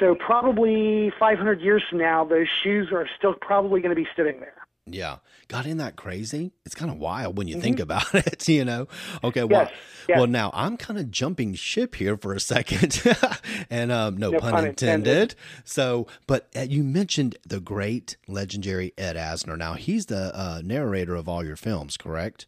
So probably 500 years from now those shoes are still probably going to be sitting there yeah. God, isn't that crazy? It's kind of wild when you think about it, you know? Okay, well, Mm-hmm. Yes, yes. well, now I'm kind of jumping ship here for a second, and um, no, No pun, pun intended. intended. So, but uh, you mentioned the great, legendary Ed Asner. Now he's the uh, narrator of all your films, correct?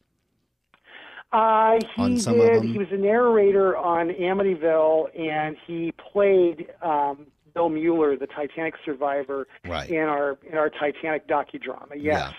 Uh, he On some of did. them? He was a narrator on Amityville, and he played um, Bill Mueller, the Titanic survivor, Right. in our in our Titanic docudrama. Yes. Yeah.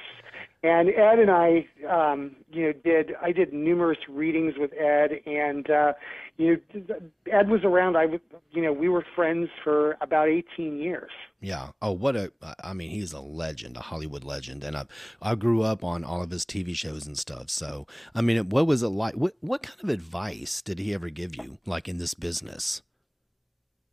And Ed and I, um, you know, did I did numerous readings with Ed, and uh, you know, Ed was around. I, you know, we were friends for about 18 years. Yeah. Oh, what a! I mean, he's a legend, a Hollywood legend, and I I grew up on all of his TV shows and stuff. So, I mean, what was it like? What what kind of advice did he ever give you, like in this business?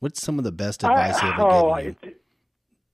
What's some of the best advice he ever oh, gave you?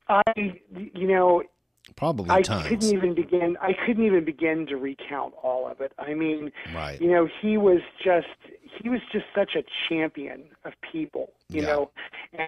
I, I, you know, Probably I tons. couldn't even begin. I couldn't even begin to recount all of it. I mean, right. you know, he was just he was just such a champion of people, you Yeah. know.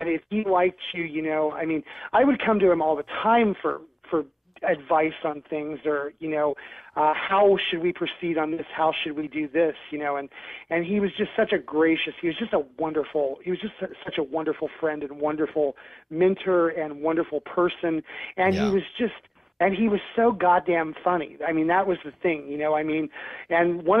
And if he liked you, you know, I mean, I would come to him all the time for for advice on things or you know uh how should we proceed on this? How should we do this? You know and and he was just such a gracious he was just a wonderful he was just su- such a wonderful friend and wonderful mentor and wonderful person. And Yeah. he was just and he was so goddamn funny. I mean that was the thing you know i mean and one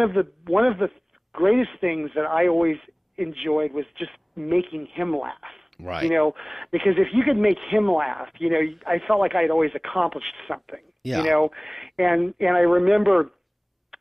of the one of the greatest things that i always enjoyed was just making him laugh Right. you know because if you could make him laugh you know i felt like I had always accomplished something Yeah. you know and and i remember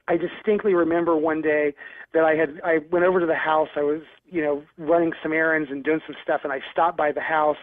i distinctly remember one day that i had i went over to the house i was you know running some errands and doing some stuff and i stopped by the house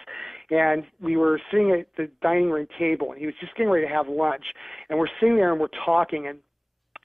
and we were sitting at the dining room table and he was just getting ready to have lunch and we're sitting there and we're talking and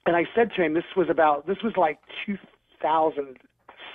and i said to him this was about this was like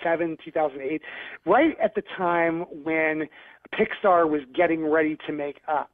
2007 2008 right at the time when pixar was getting ready to make up.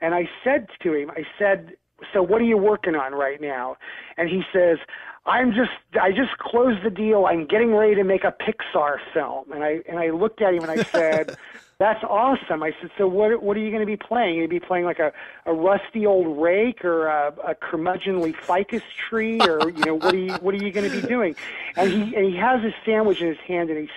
And i said to him i said so what are you working on right now? And he says i'm just i just closed the deal. I'm getting ready to make a pixar film. And i and i looked at him and i said that's awesome i said so what what are you going to be playing you going to be playing like a a rusty old rake or a, a curmudgeonly ficus tree or you know what are you what are you going to be doing and he and he has his sandwich in his hand and he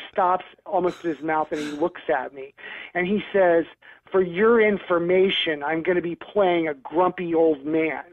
stops almost at his mouth and he looks at me and he says for your information, I'm going to be playing a grumpy old man.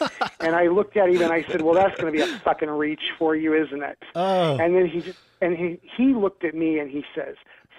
and I looked at him and I said, "Well, that's going to be a fucking reach for you, isn't it?" Oh. And then he just and he he looked at me and he says,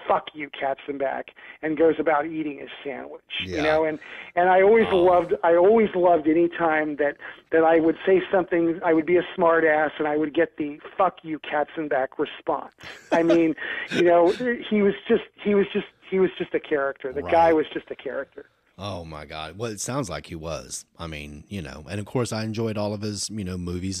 "Fuck you, Katzenbach," and goes about eating his sandwich. Yeah. You know, and and I always Oh. loved I always loved any time that that I would say something, I would be a smart ass, and I would get the "fuck you, Katzenbach" response. I mean, you know, he was just he was just he was just a character. The guy was just a character. Oh my God. Well, it sounds like he was. I mean, you know, and of course I enjoyed all of his, you know, movies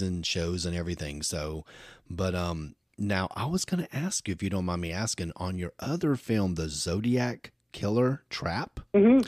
and shows and everything. So, but, um, now I was going to ask you, if you don't mind me asking, on your other film, The Zodiac Killer Trap, hmm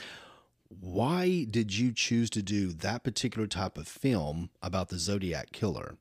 why did you choose to do that particular type of film about the Zodiac Killer?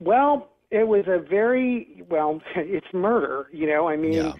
Well, it was a very well. It's murder, you know. I mean, Yeah.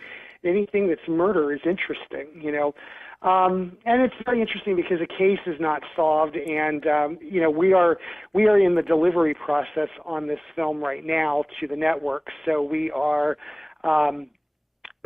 anything that's murder is interesting, you know. Um, and it's very interesting because the case is not solved, and um, you know we are we are in the delivery process on this film right now to the network. So we are um,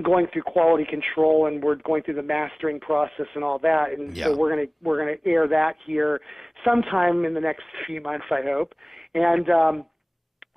going through quality control, and we're going through the mastering process and all that. And Yeah. so we're gonna we're gonna air that here sometime in the next few months, I hope. And um,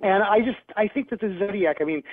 and I just I think that the Zodiac, I mean,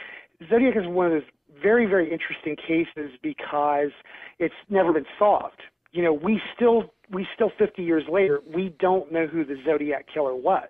Zodiac is one of those very very interesting cases because it's never been solved. You know, we still we still 50 years later we don't know who the Zodiac killer was.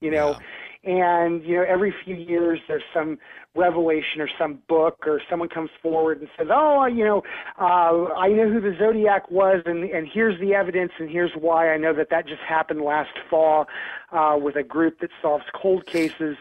You know, and you know every few years there's some revelation or some book or someone comes forward and says, "Oh, you know, uh, I know who the Zodiac was, and and here's the evidence, and here's why I know that that just happened last fall uh, with a group that solves cold cases."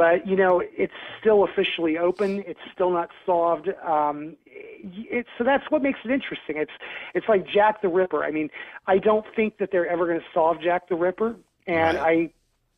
But you know, it's still officially open. It's still not solved. Um, it's so that's what makes it interesting. It's it's like Jack the Ripper. I mean, I don't think that they're ever going to solve Jack the Ripper, and Right.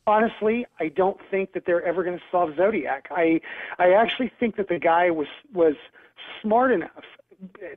I honestly, I don't think that they're ever going to solve Zodiac. I I actually think that the guy was was smart enough.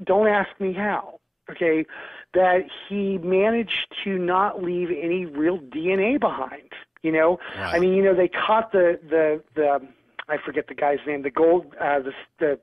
Don't ask me how. Okay, that he managed to not leave any real DNA behind. You know, I mean, you know, they caught the the the I forget the guy's name, the gold uh, the the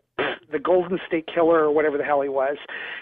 the Golden State Killer or whatever the hell he was.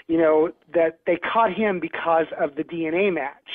You know that they caught him because of the DNA match.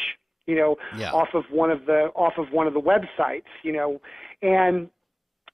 You know, Yeah. off of one of the off of one of the websites. You know, and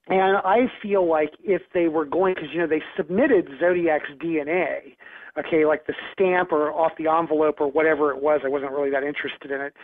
and I feel like if they were going, because you know they submitted Zodiac's DNA, okay, like the stamp or off the envelope or whatever it was. I wasn't really that interested in it.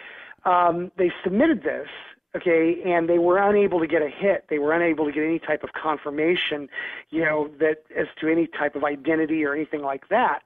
Um, they submitted this, okay, and they were unable to get a hit. They were unable to get any type of confirmation, you know, that as to any type of identity or anything like that.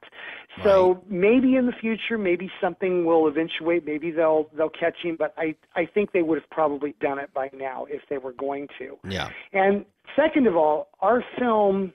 So maybe in the future, maybe something will eventuate. Maybe they'll they'll catch him. But I I think they would have probably done it by now if they were going to. Yeah. And second of all, our film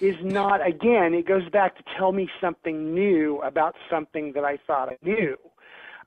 is not, again, it goes back to tell me something new about something that I thought I knew.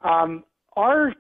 Um, our,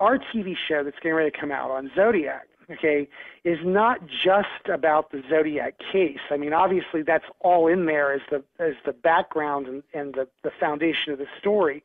our TV show that's getting ready to come out on Zodiac, okay, is not just about the Zodiac case. I mean, obviously that's all in there as the as the background and, and the, the foundation of the story.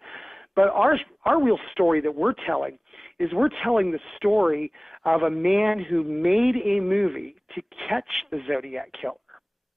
But our our real story that we're telling is we're telling the story of a man who made a movie to catch the Zodiac killer.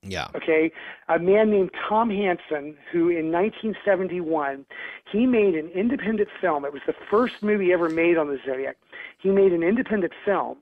Yeah. Okay, a man named Tom Hanson, who in 1971 he made an independent film. It was the first movie ever made on the Zodiac. He made an independent film.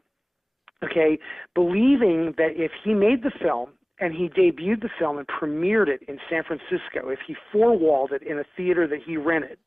Okay, believing that if he made the film and he debuted the film and premiered it in San Francisco, if he four-walled it in a theater that he rented,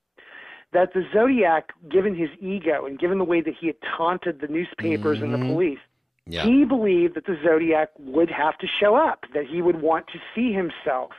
that the Zodiac, given his ego and given the way that he had taunted the newspapers and the Mhm. police, Yeah. he believed that the Zodiac would have to show up, that he would want to see himself,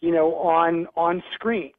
you know, on on screen.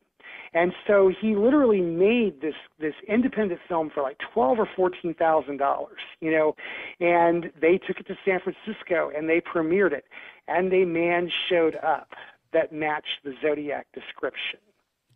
And so he literally made this this independent film for like twelve or fourteen thousand dollars, you know, and they took it to San Francisco and they premiered it, and a man showed up that matched the Zodiac description.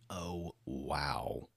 oh wow.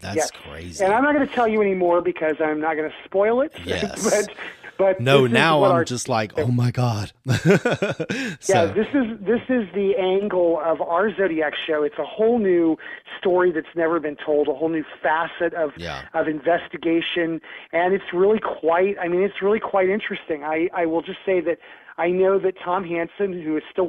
That's Yes. crazy. And I'm not going to tell you anymore because I'm not going to spoil it. Yes. but but no, now I'm our just like, oh my god. Yeah, so, this is this is the angle of our Zodiac show. It's a whole new story that's never been told, a whole new facet of Yeah. of investigation, and it's really quite. I mean, it's really quite interesting. I I will just say that I know that Tom Hanson, who is still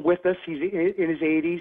with us, he's in, in his 80s.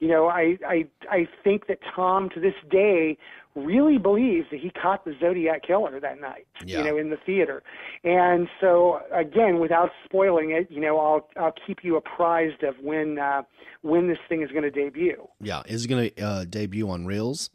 You know, I I I think that Tom to this day really believes that he caught the Zodiac killer that night. Yeah. You know, in the theater. And so again, without spoiling it, you know, I'll I'll keep you apprised of when uh, when this thing is going to debut. yeah, is it going to uh, debut on Reelz?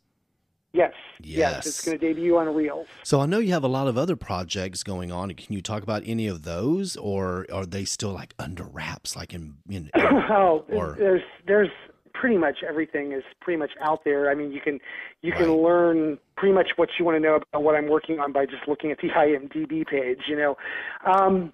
Yes, Yes. it's going to debut on Reelz. So I know you have a lot of other projects going on. Can you talk about any of those, or are they still like under wraps, like in, in oh, Or- there's there's pretty much everything is pretty much out there. I mean, you can you can learn pretty much what you want to know about what I'm working on by just looking at the IMDb page. You know, um,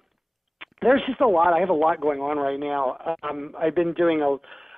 there's just a lot. I have a lot going on right now. Um, I've been doing a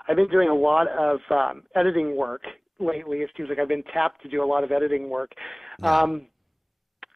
I've been doing a lot of um, editing work lately. It seems like I've been tapped to do a lot of editing work. Yeah. Um,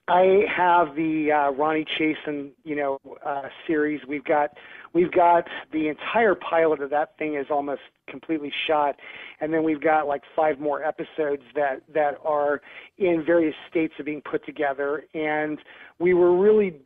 I have the uh, Ronnie Chasen, you know, uh, series. We've got we've got the entire pilot of that thing is almost completely shot, and then we've got like five more episodes that that are in various states of being put together. And we were really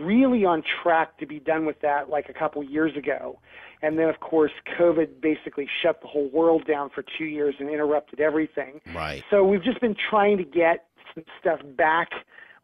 really on track to be done with that like a couple years ago. And then, of course, COVID basically shut the whole world down for two years and interrupted everything. right? So we've just been trying to get some stuff back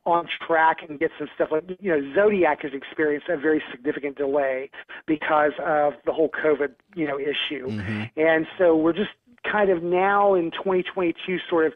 on track and get some stuff like you know Zodiac has experienced a very significant delay because of the whole COVID you know issue, hmm and so we're just kind of now in 2022 sort of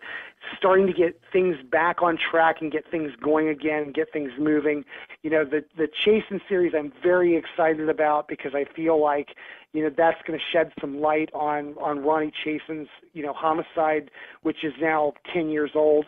starting to get things back on track and get things going again and get things moving. You know the the Chasen series I'm very excited about because I feel like you know that's going to shed some light on on Ronnie Chasen's you know homicide, which is now 10 years old.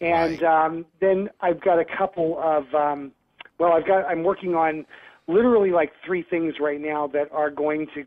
And Right. um, then I've got a couple of, um, well, I've got, I'm working on literally like three things right now that are going to,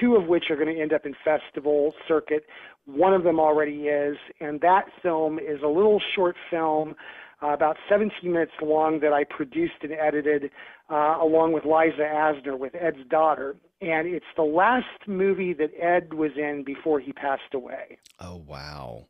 two of which are going to end up in festival circuit. One of them already is, and that film is a little short film, uh, about 17 minutes long that I produced and edited uh, along with Liza Asner with Ed's daughter. And it's the last movie that Ed was in before he passed away. Oh wow.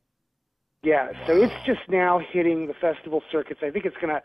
Yeah, so it's just now hitting the festival circuits. I think it's going to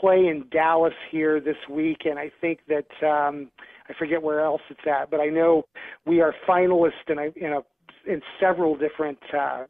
play in Dallas here this week, and I think that um, I forget where else it's at, but I know we are finalists in a, in a in several different uh,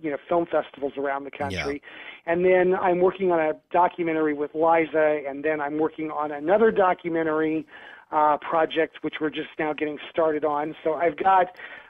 you know film festivals around the country. And then I'm working on a documentary with Liza, and then I'm working on another documentary uh, project, which we're just now getting started on. So I've got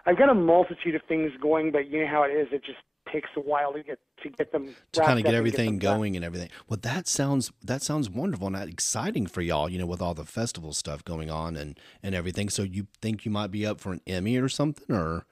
I've got a multitude of things going, but you know how it is. It just takes a while to get to get them to kind of get everything done. going and everything. Well, that sounds that sounds wonderful and exciting for y'all. You know, with all the festival stuff going on and and everything. So you think you might be up for an Emmy or something, or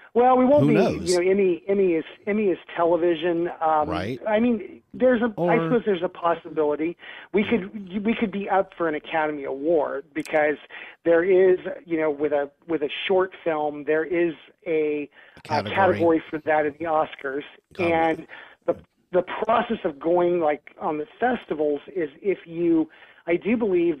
Well, we won't Who be. knows? You know, Emmy Emmy is Emmy is television. Um, Right. I mean, there's a. I Or- I suppose there's a possibility we could we could be up for an Academy Award because there is you know with a with a short film there is a, a Category. category for that in the Oscars and the the process of going like on the festivals is if you I do believe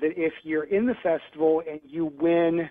that if you're in the festival and you win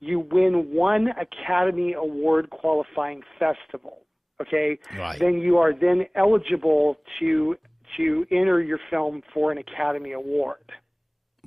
you win one Academy Award qualifying festival, okay? Right. Then you are then eligible to to enter your film for an Academy Award.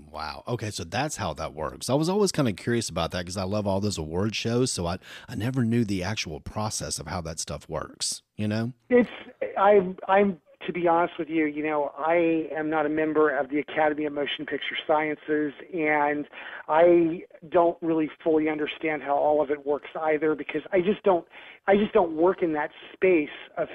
Wow. Okay, so that's how that works. I was always kind of curious about that because I love all those award shows, so I I never knew the actual process of how that stuff works. You know? It's I I'm to be honest with you, you know, I am not a member of the Academy of Motion Picture Sciences, and I don't really fully understand how all of it works either because I just don't, I just don't work in that space of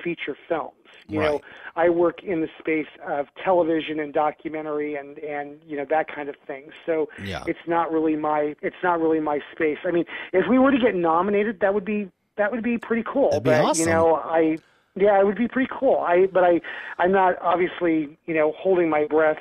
feature films. You Right. know, I work in the space of television and documentary and and you know that kind of thing. So Yeah. it's not really my it's not really my space. I mean, if we were to get nominated, that would be that would be pretty cool. That'd be but awesome. you know, I yeah, it would be pretty cool. I but I I'm not obviously you know holding my breath.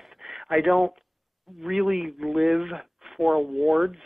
I don't really live for awards.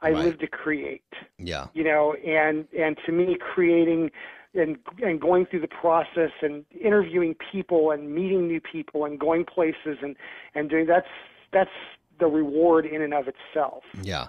I Right. live to create. Yeah. You know, and and to me, creating and and going through the process and interviewing people and meeting new people and going places and and doing that's that's the reward in and of itself. Yeah.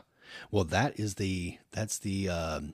Well, that is the that's the um,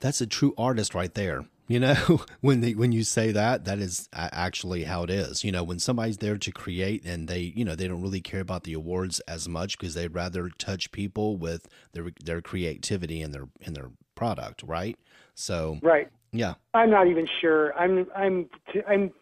that's a true artist right there. You know, when they when you say that, that is actually how it is. You know, when somebody's there to create and they, you know, they don't really care about the awards as much because they'd rather touch people with their their creativity and their and their product, right? So, Right. yeah, I'm not even sure. I'm I'm I'm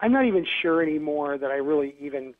I'm not even sure anymore that I really even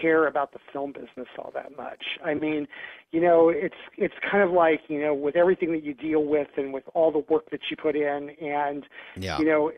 care about the film business all that much. I mean, you know, it's it's kind of like you know with everything that you deal with and with all the work that you put in, and yeah, you know,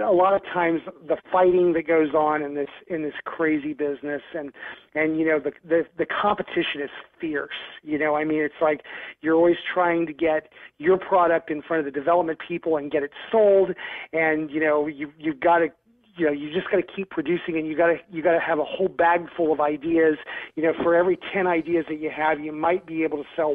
a lot of times the fighting that goes on in this in this crazy business and and you know the the the competition is fierce you know i mean it's like you're always trying to get your product in front of the development people and get it sold and you know you you've got to you know you just got to keep producing and you got to you got to have a whole bag full of ideas you know for every 10 ideas that you have you might be able to sell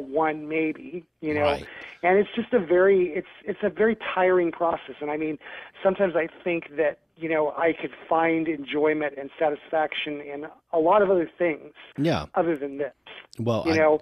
one maybe you know Right. and it's just a very it's it's a very tiring process and i mean sometimes i think that you know i could find enjoyment and satisfaction in a lot of other things yeah. other than this Well, you I, know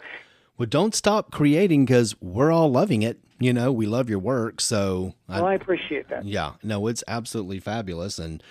well, don't stop creating because we're all loving it. You know, we love your work, so I, well i appreciate that Yeah, no, it's absolutely fabulous, and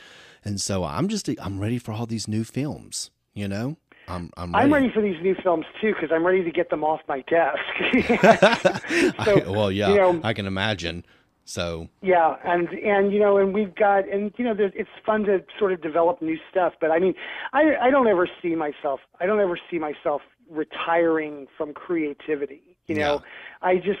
and so I'm just I'm ready for all these new films. You know, I'm I'm ready. I'm ready for these new films too because I'm ready to get them off my desk. I- well, yeah, you know- I can imagine. So Yeah, and and you know, and we've got, and you know, there's, it's fun to sort of develop new stuff. But I mean, I I don't ever see myself, I don't ever see myself retiring from creativity. You know, I just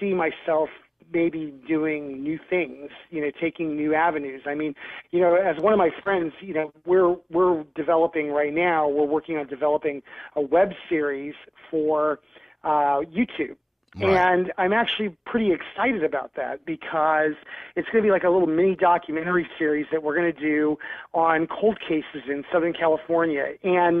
see myself maybe doing new things. You know, taking new avenues. I mean, you know, as one of my friends, you know, we're we're developing right now. We're working on developing a web series for uh, YouTube. Right. And I'm actually pretty excited about that because it's going to be like a little mini documentary series that we're going to do on cold cases in Southern California, and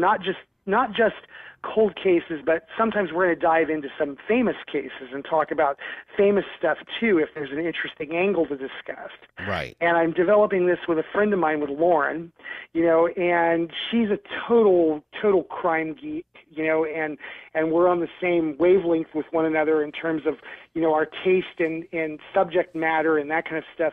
not just not just cold cases, but sometimes we're going to dive into some famous cases and talk about famous stuff too, if there's an interesting angle to discuss right, and I'm developing this with a friend of mine, with Lauren, you know, and she's a total, total crime geek, you know, and and we're on the same wavelength with one another in terms of, you know, our taste in in subject matter and that kind of stuff,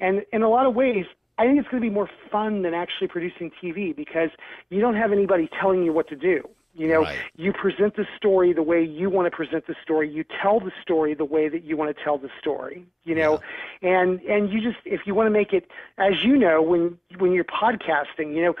and in a lot of ways. I think it's going to be more fun than actually producing TV because you don't have anybody telling you what to do. You know, Right. you present the story the way you want to present the story. You tell the story the way that you want to tell the story. You know, and and you just if you want to make it, as you know, when when you're podcasting, you know,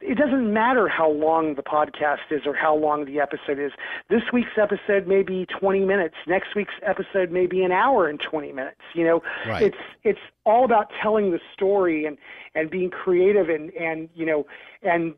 it doesn't matter how long the podcast is or how long the episode is. This week's episode may be 20 minutes. Next week's episode may be an hour and 20 minutes. You know, Right. it's it's all about telling the story and and being creative and and you know and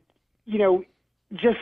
you know just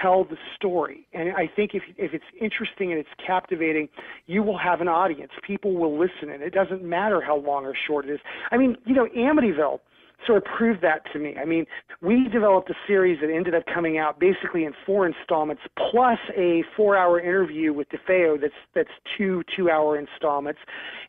tell the story. And I think if if it's interesting and it's captivating, you will have an audience. People will listen, and it doesn't matter how long or short it is. I mean, you know, Amityville sort of proved that to me. I mean, we developed a series that ended up coming out basically in four installments, plus a four-hour interview with DeFeo that's that's two two-hour installments,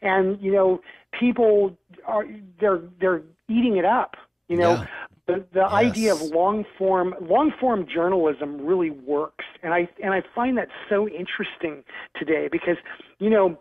and you know, people are they're they're eating it up. You know, Yeah. the the idea of long form long form journalism really works, and I and I find that so interesting today because you know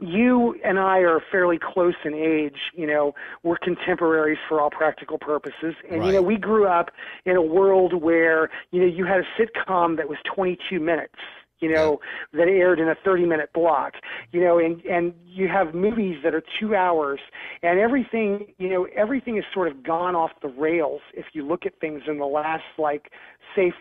you and I are fairly close in age. You know, we're contemporaries for all practical purposes, and you know we grew up in a world where you know you had a sitcom that was 22 minutes. You know that aired in a 30 minute block. You know, and and you have movies that are two hours, and everything. You know, everything has sort of gone off the rails if you look at things in the last like say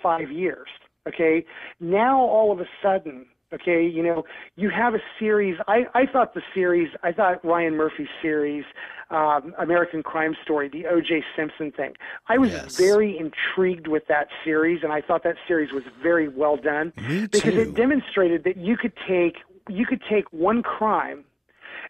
five years. Okay, now all of a sudden okay you know you have a series i i thought the series i thought ryan murphy's series um american crime story the oj simpson thing i was Yes. very intrigued with that series and i thought that series was very well done Me because too. it demonstrated that you could take you could take one crime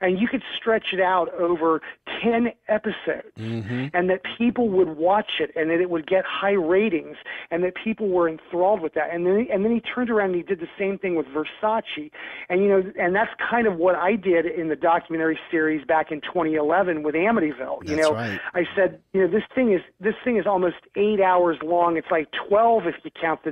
and you could stretch it out over 10 episodes Mm-hmm. and that people would watch it and that it would get high ratings and that people were enthralled with that. And then and then he turned around and he did the same thing with Versace. And you know and that's kind of what I did in the documentary series back in 2011 with Amityville you know. right. I said you know this thing is this thing is almost 8 hours long. It's like 12 if you count the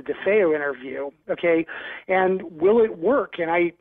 DeFeo interview okay? And will it work? And I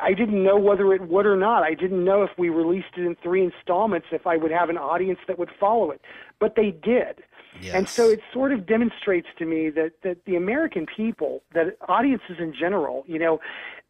I didn't know whether it would or not. I didn't know if we released it in three installments if I would have an audience that would follow it. But they did. And so it sort of demonstrates to me that, that the American people, that audiences in general, you know,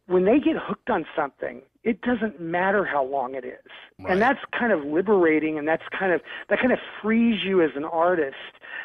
when they get hooked on something, it doesn't matter how long it is. Right. And that's kind of liberating and that's kind of that kind of frees you as an artist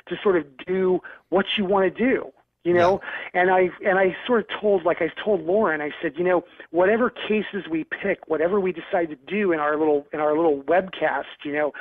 to sort of do what you want to do you know and i and i sort of told like i told lauren i said you know whatever cases we pick whatever we decide to do in our little in our little webcast you know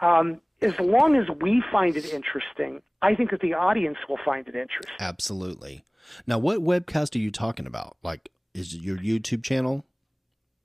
um as long as we find it interesting i think that the audience will find it interesting Absolutely. Now, what webcast are you talking about? Like, is it your YouTube channel?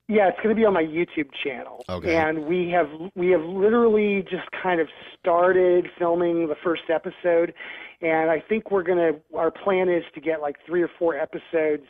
Yeah, it's going to be on my YouTube channel. Okay. And we have we have literally just kind of started filming the first episode, and I think we're going to. Our plan is to get like three or four episodes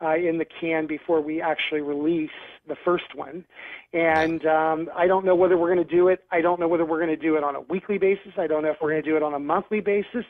uh, in the can before we actually release the first one. And um, I don't know whether we're going to do it. I don't know whether we're going to do it on a weekly basis. I don't know if we're going to do it on a monthly basis.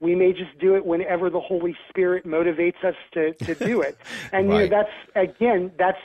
We may just do it whenever the Holy Spirit motivates us to to do it. And you know that's again that's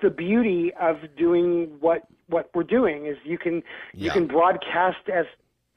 the beauty of doing what what we're doing is you can you can broadcast as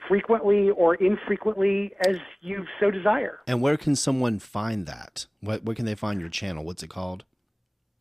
frequently or infrequently as you so desire. And where can someone find that? What, where can they find your channel? What's it called?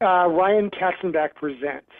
Uh, Ryan Katzenbach presents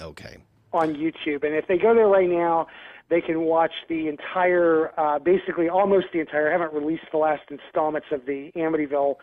Okay. on YouTube, and if they go there right now, they can watch the entire, uh, basically almost the entire. I haven't released the last installments of the Amityville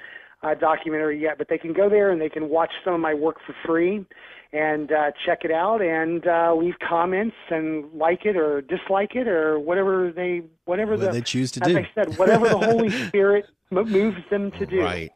uh, documentary yet, but they can go there and they can watch some of my work for free and uh, check it out and uh, leave comments and like it or dislike it or whatever they whatever What the they choose to as do. I said, whatever the Holy Spirit moves them to do. Right.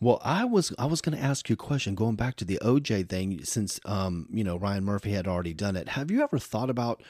Well, I was I was going to ask you a question going back to the OJ thing since um, you know, Ryan Murphy had already done it. Have you ever thought about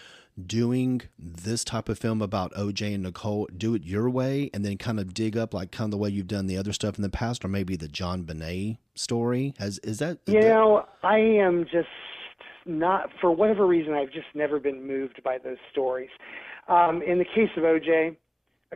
doing this type of film about OJ and Nicole, do it your way and then kind of dig up like kind of the way you've done the other stuff in the past or maybe the JonBenét story? Has is that You know, I am just not, for whatever reason, I've just never been moved by those stories. Um, in the case of OJ,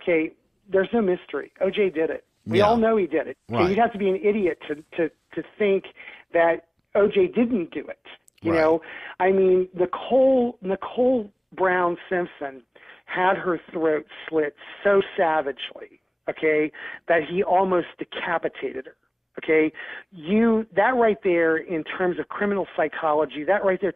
okay, there's no mystery. OJ did it. We Yeah. all know he did it. Right. You'd have to be an idiot to, to, to think that OJ didn't do it. You Right. know, I mean, Nicole Nicole Brown Simpson had her throat slit so savagely, okay, that he almost decapitated her. Okay, you that right there in terms of criminal psychology, that right there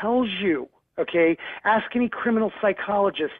tells you. Okay, ask any criminal psychologist;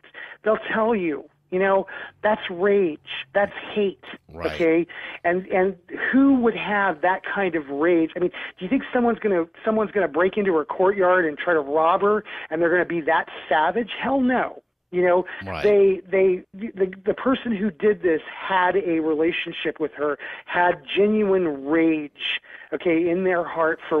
they'll tell you. You know, that's rage, that's hate. Right. Okay, and and who would have that kind of rage? I mean, do you think someone's gonna someone's gonna break into her courtyard and try to rob her, and they're gonna be that savage? Hell no. You know, Right. they they the the person who did this had a relationship with her, had genuine rage, okay, in their heart for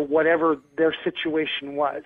whatever their situation was.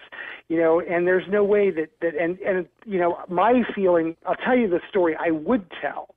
You know, and there's no way that that and and you know, my feeling, I'll tell you the story I would tell.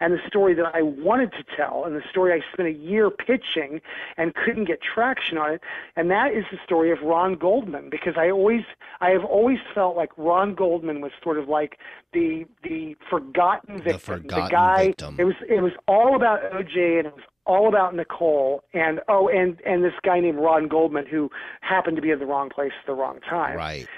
And the story that I wanted to tell, and the story I spent a year pitching and couldn't get traction on it. And that is the story of Ron Goldman, because I always, I have always felt like Ron Goldman was sort of like the the forgotten victim, the, forgotten the guy. Victim. It was it was all about OJ, and it was all about Nicole, and oh, and and this guy named Ron Goldman who happened to be at the wrong place at the wrong time. Right.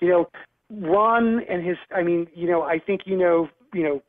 You know, Ron and his. I mean, you know, I think you know, you know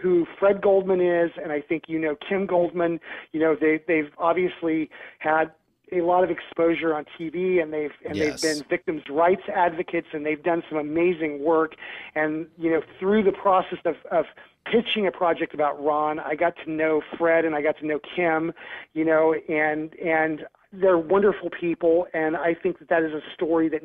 who Fred Goldman is, and I think you know Kim Goldman. You know, they they've obviously had a lot of exposure on TV, and they've and Yes. they've been victims' rights advocates, and they've done some amazing work. And you know, through the process of of pitching a project about Ron, I got to know Fred, and I got to know Kim. You know, and and they're wonderful people, and I think that that is a story that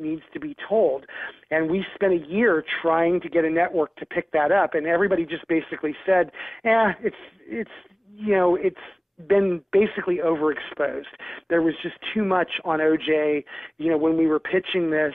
needs to be told. And we spent a year trying to get a network to pick that up, and everybody just basically said, "Eh, it's it's you know it's." been basically overexposed. There was just too much on OJ, you know, when we were pitching this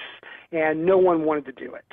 and no one wanted to do it.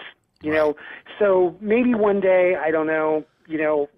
You know, so maybe one day, I don't know, you know,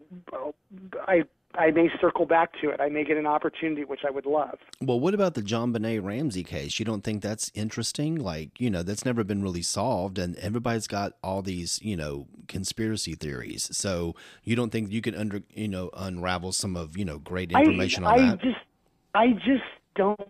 I I may circle back to it. I may get an opportunity which I would love. Well, what about the JonBenét Ramsey case? You don't think that's interesting? Like, you know, that's never been really solved, and everybody's got all these, you know, conspiracy theories. So you don't think you can under, you know, unravel some of, you know, great information I, on I that? just I just don't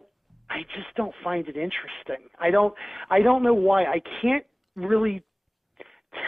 I just don't find it interesting. I don't I don't know why. I can't really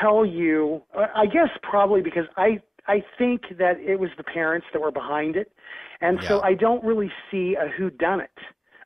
tell you I guess probably because I I think that it was the parents that were behind it. And so I don't really see a who done it.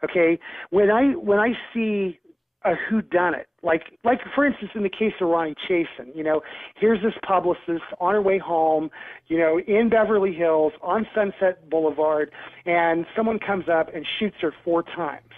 Okay? When I when I see a who done it, like like for instance in the case of Ronni Chasen, you know, here's this publicist on her way home, you know, in Beverly Hills on Sunset Boulevard, and someone comes up and shoots her four times.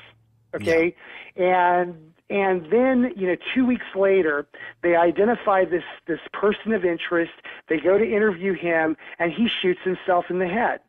Okay? And and then, you know, two weeks later, they identify this this person of interest. They go to interview him, and he shoots himself in the head.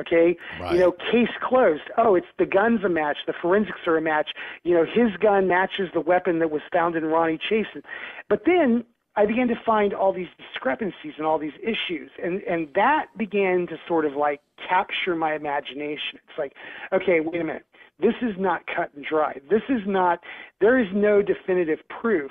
Okay, Right. you know, case closed. Oh, it's the gun's a match. The forensics are a match. You know, his gun matches the weapon that was found in Ronni Chasen. But then I began to find all these discrepancies and all these issues, and and that began to sort of like capture my imagination. It's like, okay, wait a minute. This is not cut and dry. This is not. There is no definitive proof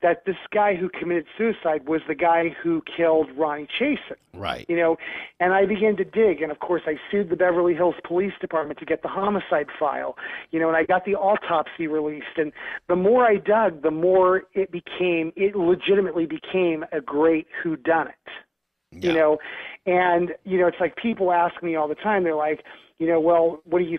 that this guy who committed suicide was the guy who killed Ronni Chasen right. you know and i began to dig and of course i sued the beverly hills police department to get the homicide file you know and i got the autopsy released and the more i dug the more it became it legitimately became a great who done it you know and you know it's like people ask me all the time they're like you know well what do you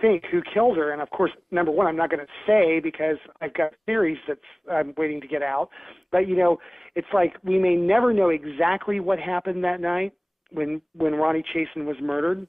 think who killed her and of course number one i'm not going to say because i've got theories that's i'm waiting to get out but you know it's like we may never know exactly what happened that night when when ronni chasen was murdered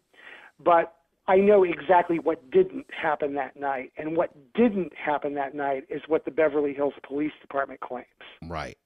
but I know exactly what didn't happen that night, and what didn't happen that night is what the Beverly Hills Police Department claims. Right.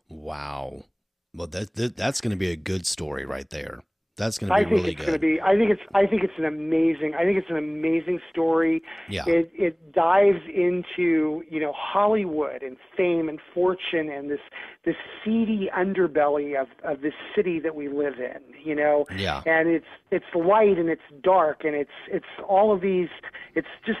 Wow. Well, that, that that's going to be a good story right there. That's going to be I think really it's good. to be. I think it's. I think it's an amazing. I think it's an amazing story. yeah. It it dives into you know Hollywood and fame and fortune and this this seedy underbelly of of this city that we live in. You know, yeah. and it's it's light and it's dark and it's it's all of these. It's just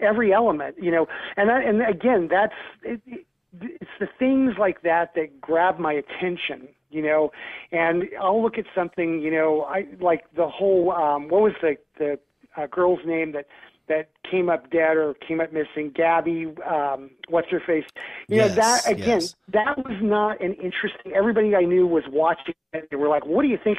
every element. You know, and that, and again, that's. It, it's the things like that that grab my attention you know and i'll look at something you know i like the whole um what was the the uh, girl's name that that came up dead or came up missing? Gabby um what's her face? You know that again yes. that was not an interesting everybody i knew was watching it. They were like what do you think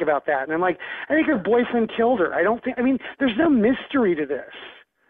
about that? And i'm like i think her boyfriend killed her. I don't think i mean there's no mystery to this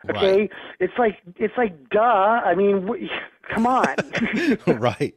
okay? Right. it's like it's like duh i mean w- come on right.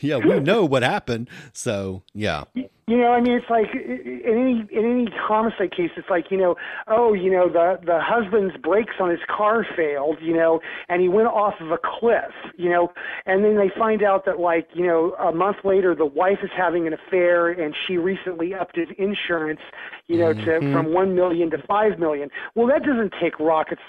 Yeah, we know what happened. So, yeah. You know, I mean, it's like in any in any homicide case, it's like you know, oh, you know, the the husband's brakes on his car failed, you know, and he went off of a cliff, you know, and then they find out that like you know a month later the wife is having an affair and she recently upped his insurance, you know, to mm-hmm. from one million to five million. Well, that doesn't take rocket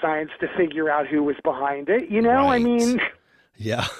science to figure out who was behind it, you know. I mean, Yeah.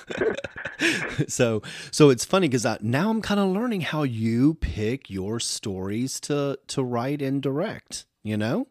so so it's funny because now I'm kind of learning how you pick your stories to to write and direct. You know.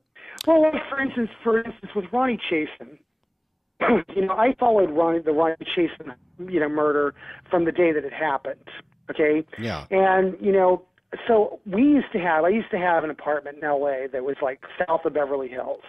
Well, like for instance, for instance, with Ronni Chasen, you know, I followed Ronni the Ronni Chasen, you know, murder from the day that it happened. Okay. Yeah. And you know, so we used to have I used to have an apartment in L.A. that was like south of Beverly Hills,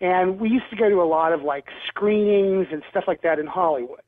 and we used to go to a lot of like screenings and stuff like that in Hollywood.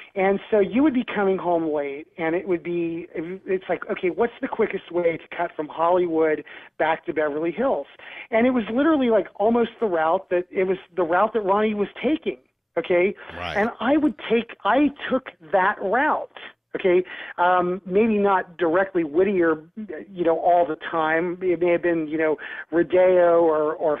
And so you would be coming home late, and it would be, it's like, okay, what's the quickest way to cut from Hollywood back to Beverly Hills? And it was literally like almost the route that, it was the route that Ronni was taking, okay? Right. And I would take, I took that route. Okay, um, maybe not directly Whittier, you know, all the time. It may have been, you know, Rodeo or or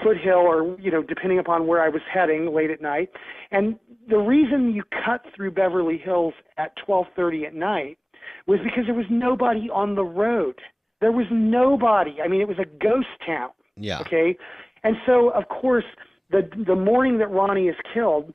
Foothill, or you know, depending upon where I was heading late at night. And the reason you cut through Beverly Hills at 12:30 at night was because there was nobody on the road. There was nobody. I mean, it was a ghost town. Yeah. Okay, and so of course, the the morning that Ronni is killed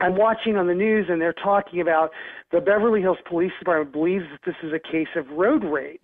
I'm watching on the news and they're talking about the Beverly Hills Police Department believes that this is a case of road rage.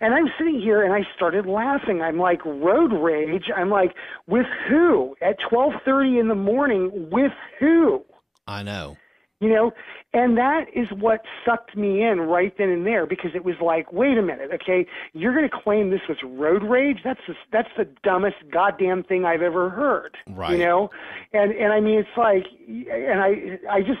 And I'm sitting here and I started laughing. I'm like, road rage? I'm like, with who? At 12:30 in the morning with who? I know. You know and that is what sucked me in right then and there because it was like wait a minute okay you're going to claim this was road rage? That's the, that's the dumbest goddamn thing i've ever heard right. you know? And and i mean it's like and i i just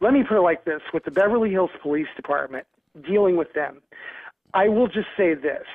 let me put it like this with the beverly hills police department dealing with them i will just say this.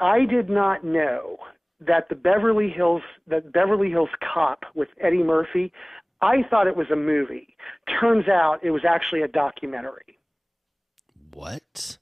I did not know that the Beverly Hills that Beverly Hills Cop with Eddie Murphy, I thought it was a movie. Turns out it was actually a documentary. What?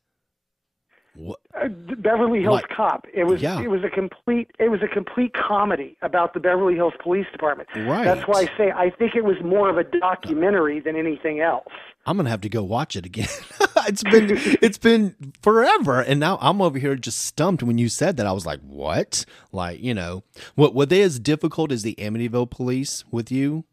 What? Uh, Beverly Hills Like- Cop. It was Yeah. it was a complete it was a complete comedy about the Beverly Hills Police Department. Right. That's why I say I think it was more of a documentary than anything else. I'm gonna have to go watch it again. it's been it's been forever, and now I'm over here just stumped when you said that. I was like, "What?" Like, you know, what were they as difficult as the Amityville police with you?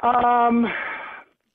Um,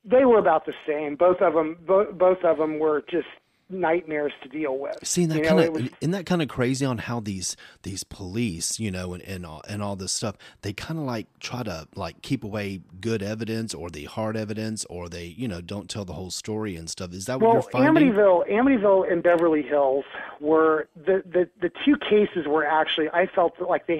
they were about the same. Both of them, bo- both of them were just nightmares to deal with. Seeing that You kind of was- isn't that kind of crazy on how these these police, you know, and and all, and all this stuff, they kind of like try to like keep away good evidence or the hard evidence, or they you know don't tell the whole story and stuff. Is that what you're finding? Amityville, Amityville, and Beverly Hills were the, the the two cases were actually I felt like they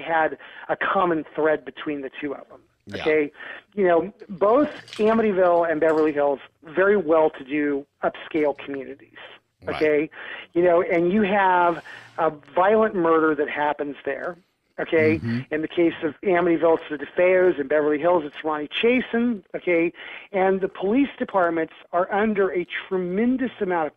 had a common thread between the two of them. Yeah. Okay, you know, both Amityville and Beverly Hills very well-to-do upscale communities. Right. Okay, you know, and you have a violent murder that happens there. Okay, Mm-hmm. in the case of Amityville, it's the DeFeos. In Beverly Hills, it's Ronni Chasen. Okay, and the police departments are under a tremendous amount of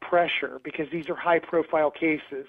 pressure because these are high-profile cases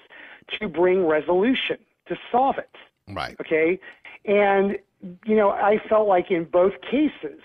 to bring resolution to solve it Right. okay and you know i felt like in both cases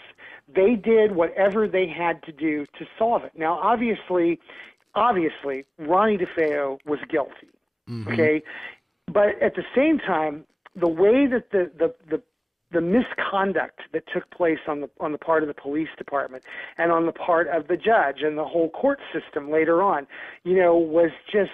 they did whatever they had to do to solve it. Now obviously obviously ronnie defeo was guilty mm-hmm. okay? But at the same time the way that the the the the misconduct that took place on the on the part of the police department and on the part of the judge and the whole court system later on, you know, was just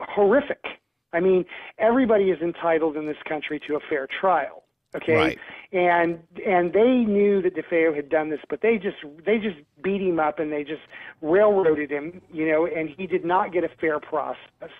horrific. I mean, everybody is entitled in this country to a fair trial. Okay, Right. and and they knew that DeFeo had done this, but they just they just beat him up and they just railroaded him, you know, and he did not get a fair process,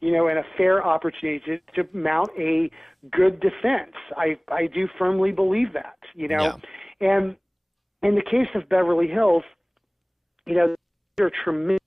you know, and a fair opportunity to, to mount a good defense. I I do firmly believe that, you know, and in the case of Beverly Hills, you know, there's tremendous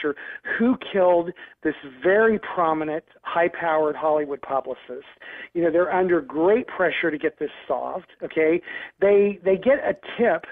pressure. Who killed this very prominent, high-powered Hollywood publicist? You know, they're under great pressure to get this solved. Okay, they they get a tip,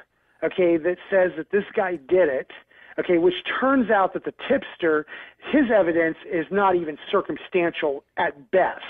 okay, that says that this guy did it. Okay, which turns out that the tipster, his evidence is not even circumstantial at best.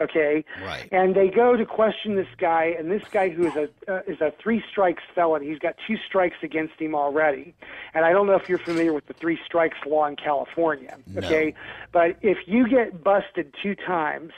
Okay, Right. and they go to question this guy, and this guy who is a uh, is a three strikes felon. He's got two strikes against him already, and I don't know if you're familiar with the three strikes law in California. Okay, but if you get busted two times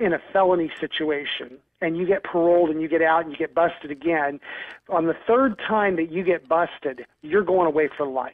in a felony situation, and you get paroled and you get out and you get busted again. On the third time that you get busted, you're going away for life.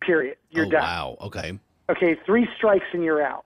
Period. You're oh, done. Wow. Okay. Okay, three strikes and you're out.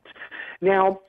Now,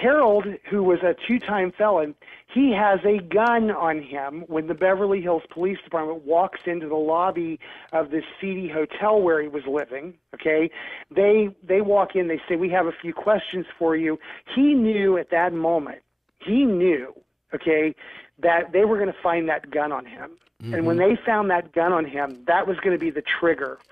Harold, who was a two time felon, he has a gun on him when the Beverly Hills Police Department walks into the lobby of this seedy hotel where he was living. Okay. They they walk in, they say, We have a few questions for you. He knew at that moment, he knew, okay, that they were gonna find that gun on him. And when mm-hmm. they found that gun on him, that was going to be the trigger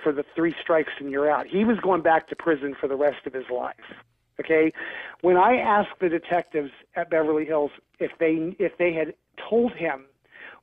for the three strikes and you're out. He was going back to prison for the rest of his life. Okay, when I asked the detectives at Beverly Hills if they if they had told him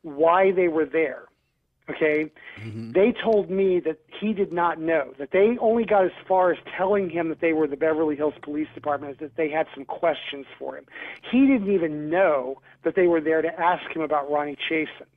why they were there, okay, mm-hmm. they told me that he did not know. That they only got as far as telling him that they were the Beverly Hills Police Department, that they had some questions for him. He didn't even know that they were there to ask him about Ronni Chasen.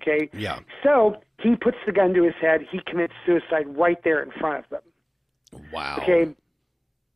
Okay, Yeah. so he puts the gun to his head. He commits suicide right there in front of them. Wow. Okay.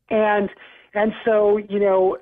And and so, you know,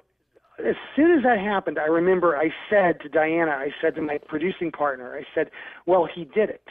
as soon as that happened, I remember I said to Diana, I said to my producing partner, I said, "Well, he did it."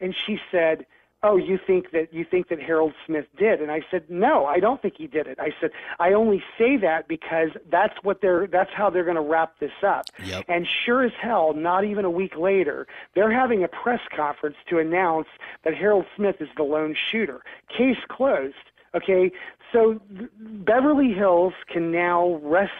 And she said, "Oh, you think that you think that Harold Smith did?" And I said, "No, I don't think he did it." I said, "I only say that because that's what they're that's how they're going to wrap this up." Yep. And sure as hell, not even a week later, they're having a press conference to announce that Harold Smith is the lone shooter. Case closed. Okay, so Beverly Hills can now rest,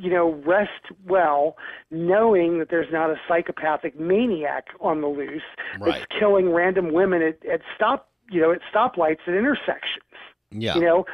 you know, rest well, knowing that there's not a psychopathic maniac on the loose that's Right. killing random women at, at stop, you know, at stoplights at intersections Yeah. you know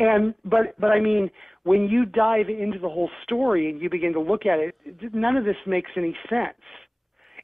and but but i mean when you dive into the whole story and you begin to look at it none of this makes any sense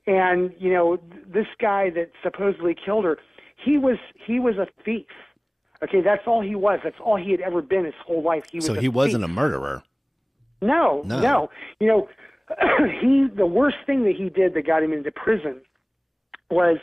and you know this guy that supposedly killed her he was he was a thief okay that's all he was that's all he had ever been his whole life he was so he wasn't thief. a murderer. No, No. no. You know, he the worst thing that he did that got him into prison was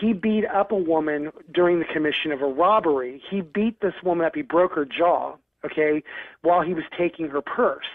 he beat up a woman during the commission of a robbery. He beat this woman up. He broke her jaw. Okay, while he was taking her purse.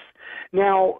Now,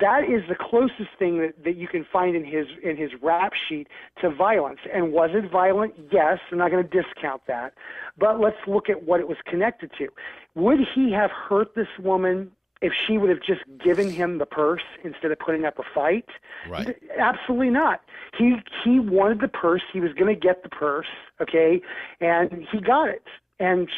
that is the closest thing that, that you can find in his in his rap sheet to violence. And was it violent? Yes. I'm not going to discount that. But let's look at what it was connected to. Would he have hurt this woman if she would have just given him the purse instead of putting up a fight? Right. Absolutely not. He he wanted the purse. He was going to get the purse, okay, and he got it. And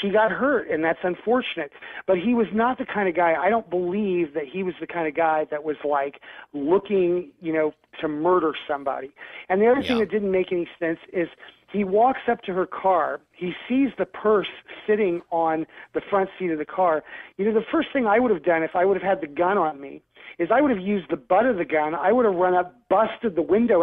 she got hurt, and that's unfortunate. But he was not the kind of guy. I don't believe that he was the kind of guy that was like looking, you know, to murder somebody. And the other thing that didn't make any sense is he walks up to her car. He sees the purse sitting on the front seat of the car. You know, the first thing I would have done if I would have had the gun on me is I would have used the butt of the gun. I would have run up, busted the window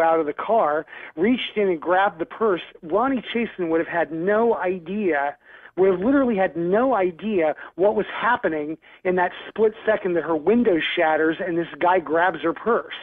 out of the car, reached in and grabbed the purse. Ronni Chasen would have had no idea, have literally had no idea what was happening in that split second that her window shatters and this guy grabs her purse.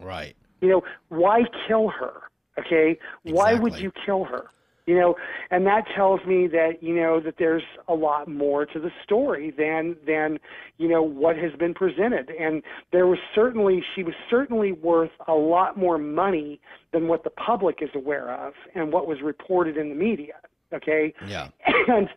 Right. You know, why kill her? Okay? Exactly. Why would you kill her? You know, and that tells me that, you know, that there's a lot more to the story than than, you know, what has been presented. And there was certainly she was certainly worth a lot more money than what the public is aware of and what was reported in the media. Okay? Yeah. and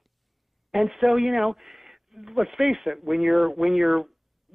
and so you know let's face it when you're when you're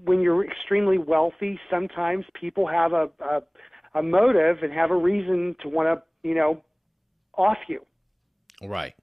when you're extremely wealthy sometimes people have a a, a motive and have a reason to want to you know off you Right.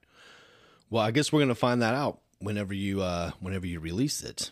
Well, I guess we're gonna find that out whenever you uh whenever you release it.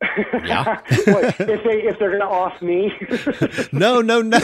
Yeah. what, if they if they're going to off me No, no, no.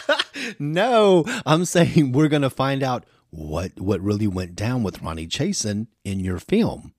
no. I'm saying we're gonna find out what what really went down with Ronni Chasen in your film.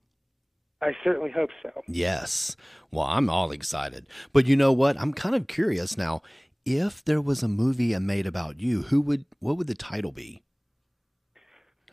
I certainly hope so Yes. Well, I'm all excited. But you know what? I'm kind of curious now. If there was a movie I made about you, who would what would the title be?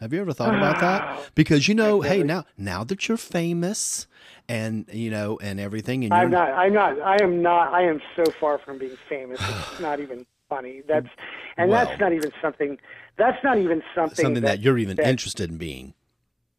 Have you ever thought about that? Because you know, hey, now now that you're famous and you know and everything and you're I'm not I'm not I am not I am so far from being famous it's not even funny that's and Well. that's not even something that's not even something something that, you're even interested in being.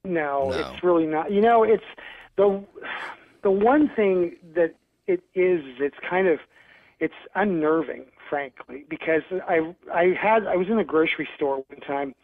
No, No. it's really not. You know, it's the the one thing that it is. It's kind of it's unnerving frankly, because I I had I was in a grocery store one time,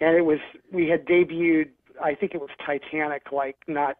and it was we had debuted I think it was Titanic like not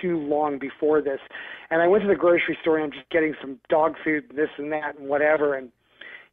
too long before this, and I went to the grocery store and I'm just getting some dog food, this and that and whatever, and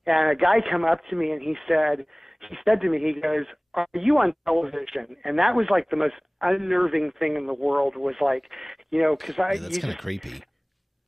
and a guy come up to me and he said he said to me he goes are you on television and that was like the most unnerving thing in the world was like you know because i Yeah, that's kind of creepy.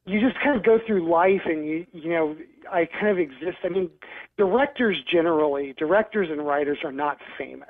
you just kind of go through life and you you know I kind of exist. I mean, directors generally, directors and writers are not famous.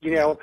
You know,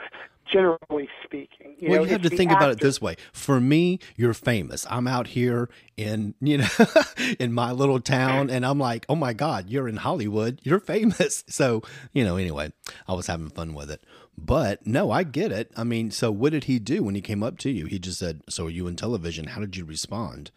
generally speaking. You well, know, you have to think about it this way. For me, you're famous. I'm out here in, you know, in my little town, and I'm like, oh my God, you're in Hollywood. You're famous. So, you know, anyway, I was having fun with it. But no, I get it. I mean, so what did he do when he came up to you? He just said, So are you in television? How did you respond?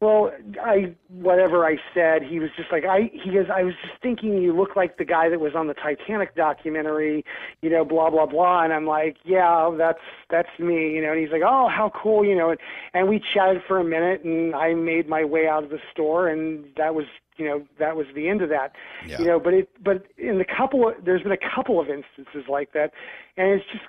Well, I whatever I said, he was just like I. He goes, I was just thinking you look like the guy that was on the Titanic documentary, you know, blah blah blah. And I'm like, yeah, that's that's me, you know. And he's like, oh, how cool, you know. And, and we chatted for a minute, and I made my way out of the store, and that was, you know, that was the end of that, Yeah. you know. But it, but in the couple, of, there's been a couple of instances like that, and it's just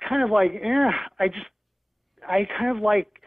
kind of like, eh, I just, I kind of like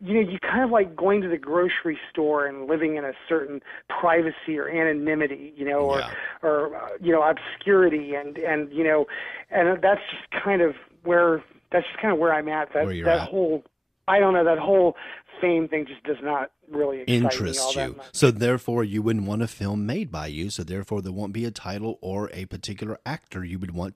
you know, you kind of like going to the grocery store and living in a certain privacy or anonymity, you know, or Yeah. or uh, you know, obscurity, and and you know, and that's just kind of where that's just kind of where I'm at. That that at. whole, I don't know, that whole fame thing just does not really excite me all Interest you. So therefore, you wouldn't want a film made by you. So therefore, there won't be a title or a particular actor you would want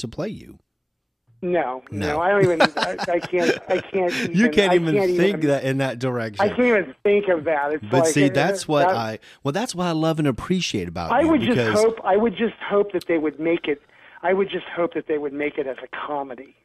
to play you. No, no, No. I don't even. I, I can't. I can't. Even, You can't even can't think even, that in that direction. I can't even think of that. It's But like, see, that's what that- I well, that's what I love and appreciate about I would because just hope. I would just hope that they would make it. I would just hope that they would make it as a comedy.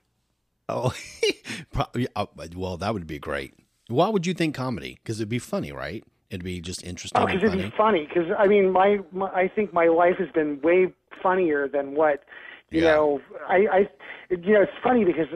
oh, probably, oh, well, that would be great. Why would you think comedy? Because it'd be funny, right? It'd be just interesting Oh, because it'd funny. be funny. Because I mean, my, my I think my life has been way funnier than what you Yeah. know. I, I you know it's funny because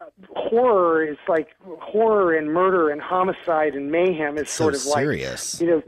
uh, horror is like horror and murder and homicide and mayhem is so sort of like serious. you know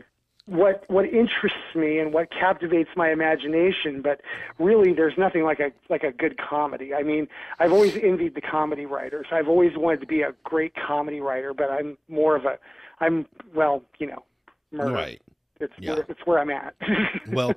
what what interests me and what captivates my imagination but really there's nothing like a like a good comedy i mean i've always envied the comedy writers i've always wanted to be a great comedy writer but i'm more of a i'm well you know murder Right. it's Yeah. where, it's where i'm at well,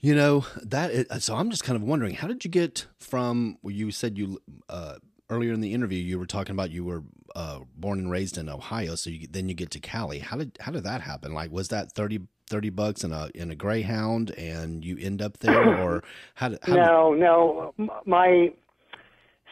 you know that. Is, so I'm just kind of wondering, how did you get from? Well, you said you uh, earlier in the interview you were talking about you were uh, born and raised in Ohio, so you, then you get to Cali. How did how did that happen? Like, was that 30, 30 bucks in a in a Greyhound, and you end up there, or how did? How did no no my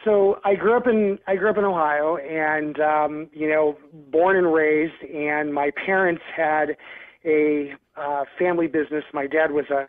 so i grew up in i grew up in ohio and um you know born and raised and my parents had a uh family business my dad was a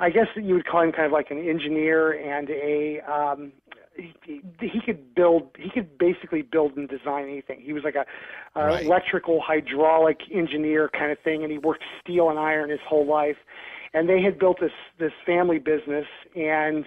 i guess you would call him kind of like an engineer and a um he, he could build he could basically build and design anything. He was like a, a Right. electrical hydraulic engineer kind of thing and he worked steel and iron his whole life. And they had built this this family business and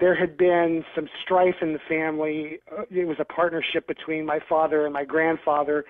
there had been some strife in the family. Uh, it was a partnership between my father and my grandfather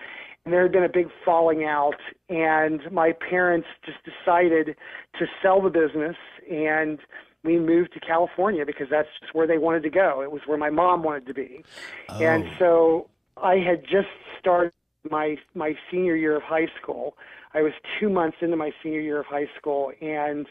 and there had been a big falling out and my parents just decided to sell the business and we moved to California because that's just where they wanted to go. It was where my mom wanted to be. And Oh. so I had just started my my senior year of high school. I was 2 months into my senior year of high school and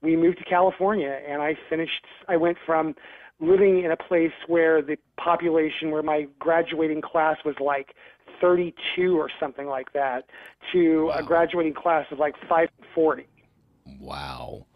we moved to California and I finished I went from living in a place where the population where my graduating class was like 32 or something like that to Wow. a graduating class of like 540. wow,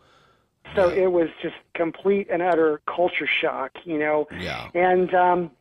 So it was just complete and utter culture shock, you know. yeah, And um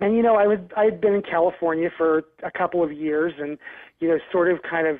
and you know, I would I had been in California for a couple of years and you know, sort of kind of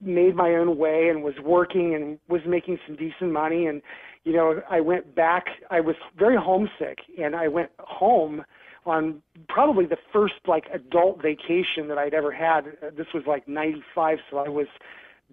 made my own way and was working and was making some decent money and you know, I went back I was very homesick and I went home on probably the first like adult vacation that I'd ever had. This was like 95, so I was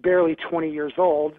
barely 20 years old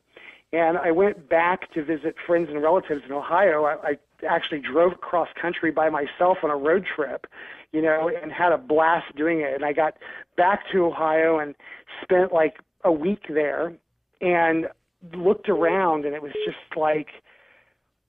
and I went back to visit friends and relatives in Ohio. I, I actually drove across country by myself on a road trip, you know, and had a blast doing it. And I got back to Ohio and spent like a week there and looked around, and it was just like,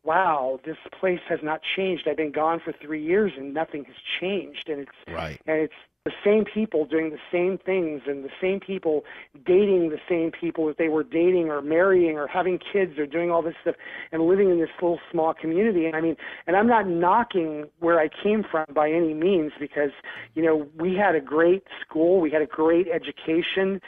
wow, this place has not changed. I've been gone for three years and nothing has changed, and it's Right. and it's the same people doing the same things and the same people dating the same people that they were dating or marrying or having kids or doing all this stuff and living in this little small community and i mean and i'm not knocking where i came from by any means because you know we had a great school we had a great education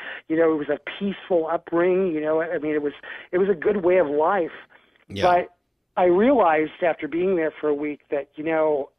you know it was a peaceful upbringing you know i mean it was it was a good way of life Yeah. but I realized after being there for a week that you know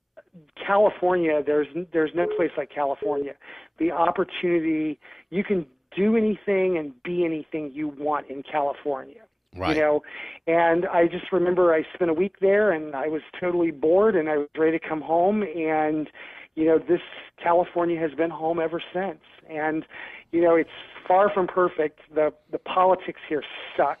California there's there's no place like California. The opportunity you can do anything and be anything you want in California. right. You know, and I just remember I spent a week there and I was totally bored and I was ready to come home and you know this California has been home ever since and you know it's far from perfect the the politics here suck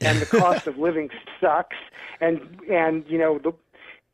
and the cost of living sucks and and you know the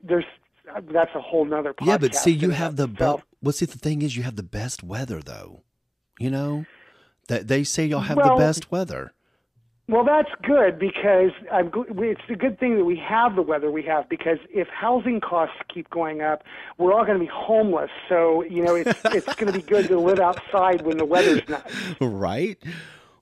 there's that's a whole nother podcast yeah, but see, you have the itself. but. Well, see, the thing is, you have the best weather, though. You know, that they say y'all have Well- the best weather. Well, that's good because I'm, it's a good thing that we have the weather we have because if housing costs keep going up, we're all going to be homeless. So you know, it's it's going to be good to live outside when the weather's nice. right?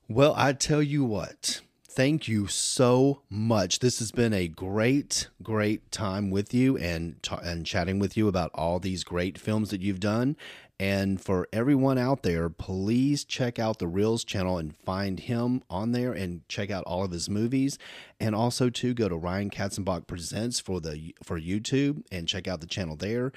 Well, I tell you what, thank you so much. This has been a great, great time with you and ta- and chatting with you about all these great films that you've done. And for everyone out there, please check out the Reelz channel and find him on there and check out all of his movies. And also to go to Ryan Katzenbach Presents for the for YouTube and check out the channel there.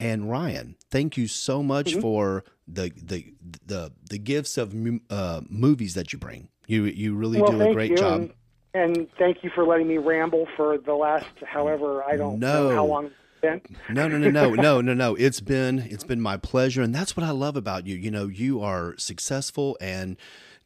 And Ryan, thank you so much Mm-hmm. for the the the the gifts of uh, movies that you bring. You you really well, do a great you, job. And, and thank you for letting me ramble for the last, however, I don't know how long it's. No, no, no, no, no, no, no. It's been it's been my pleasure, and that's what I love about you. You know, you are successful, and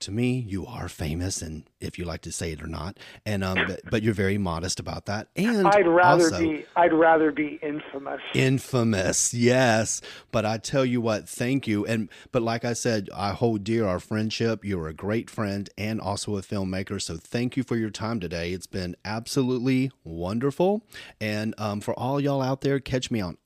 to me, you are famous, and if you like to say it or not, and um, but, but you're very modest about that. And I'd rather also, be I'd rather be infamous. Infamous, yes. But I tell you what, thank you. And but like I said, I hold dear our friendship. You're a great friend and also a filmmaker. So thank you for your time today. It's been absolutely wonderful. And um, for all y'all out there, catch me on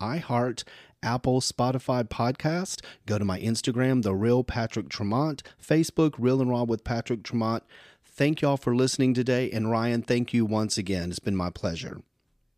iHeart. Apple, Spotify podcast. Go to my Instagram, The Real Patrick Tremont, Facebook, Real and Raw with Patrick Tremont. Thank y'all for listening today. And Ryan, thank you once again. It's been my pleasure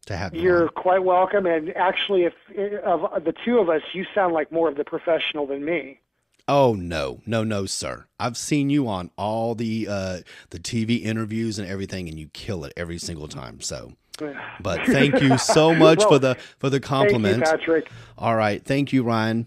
to have you. You're on. quite welcome. And actually, if of the two of us, you sound like more of the professional than me. Oh no, no, no, sir. I've seen you on all the uh, the TV interviews and everything, and you kill it every single time. So, but thank you so much Well, for the for the compliment. you, Patrick. all right, thank you, Ryan.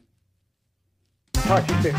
Talk to you soon.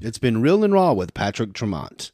It's been real and raw with Patrick Tremont.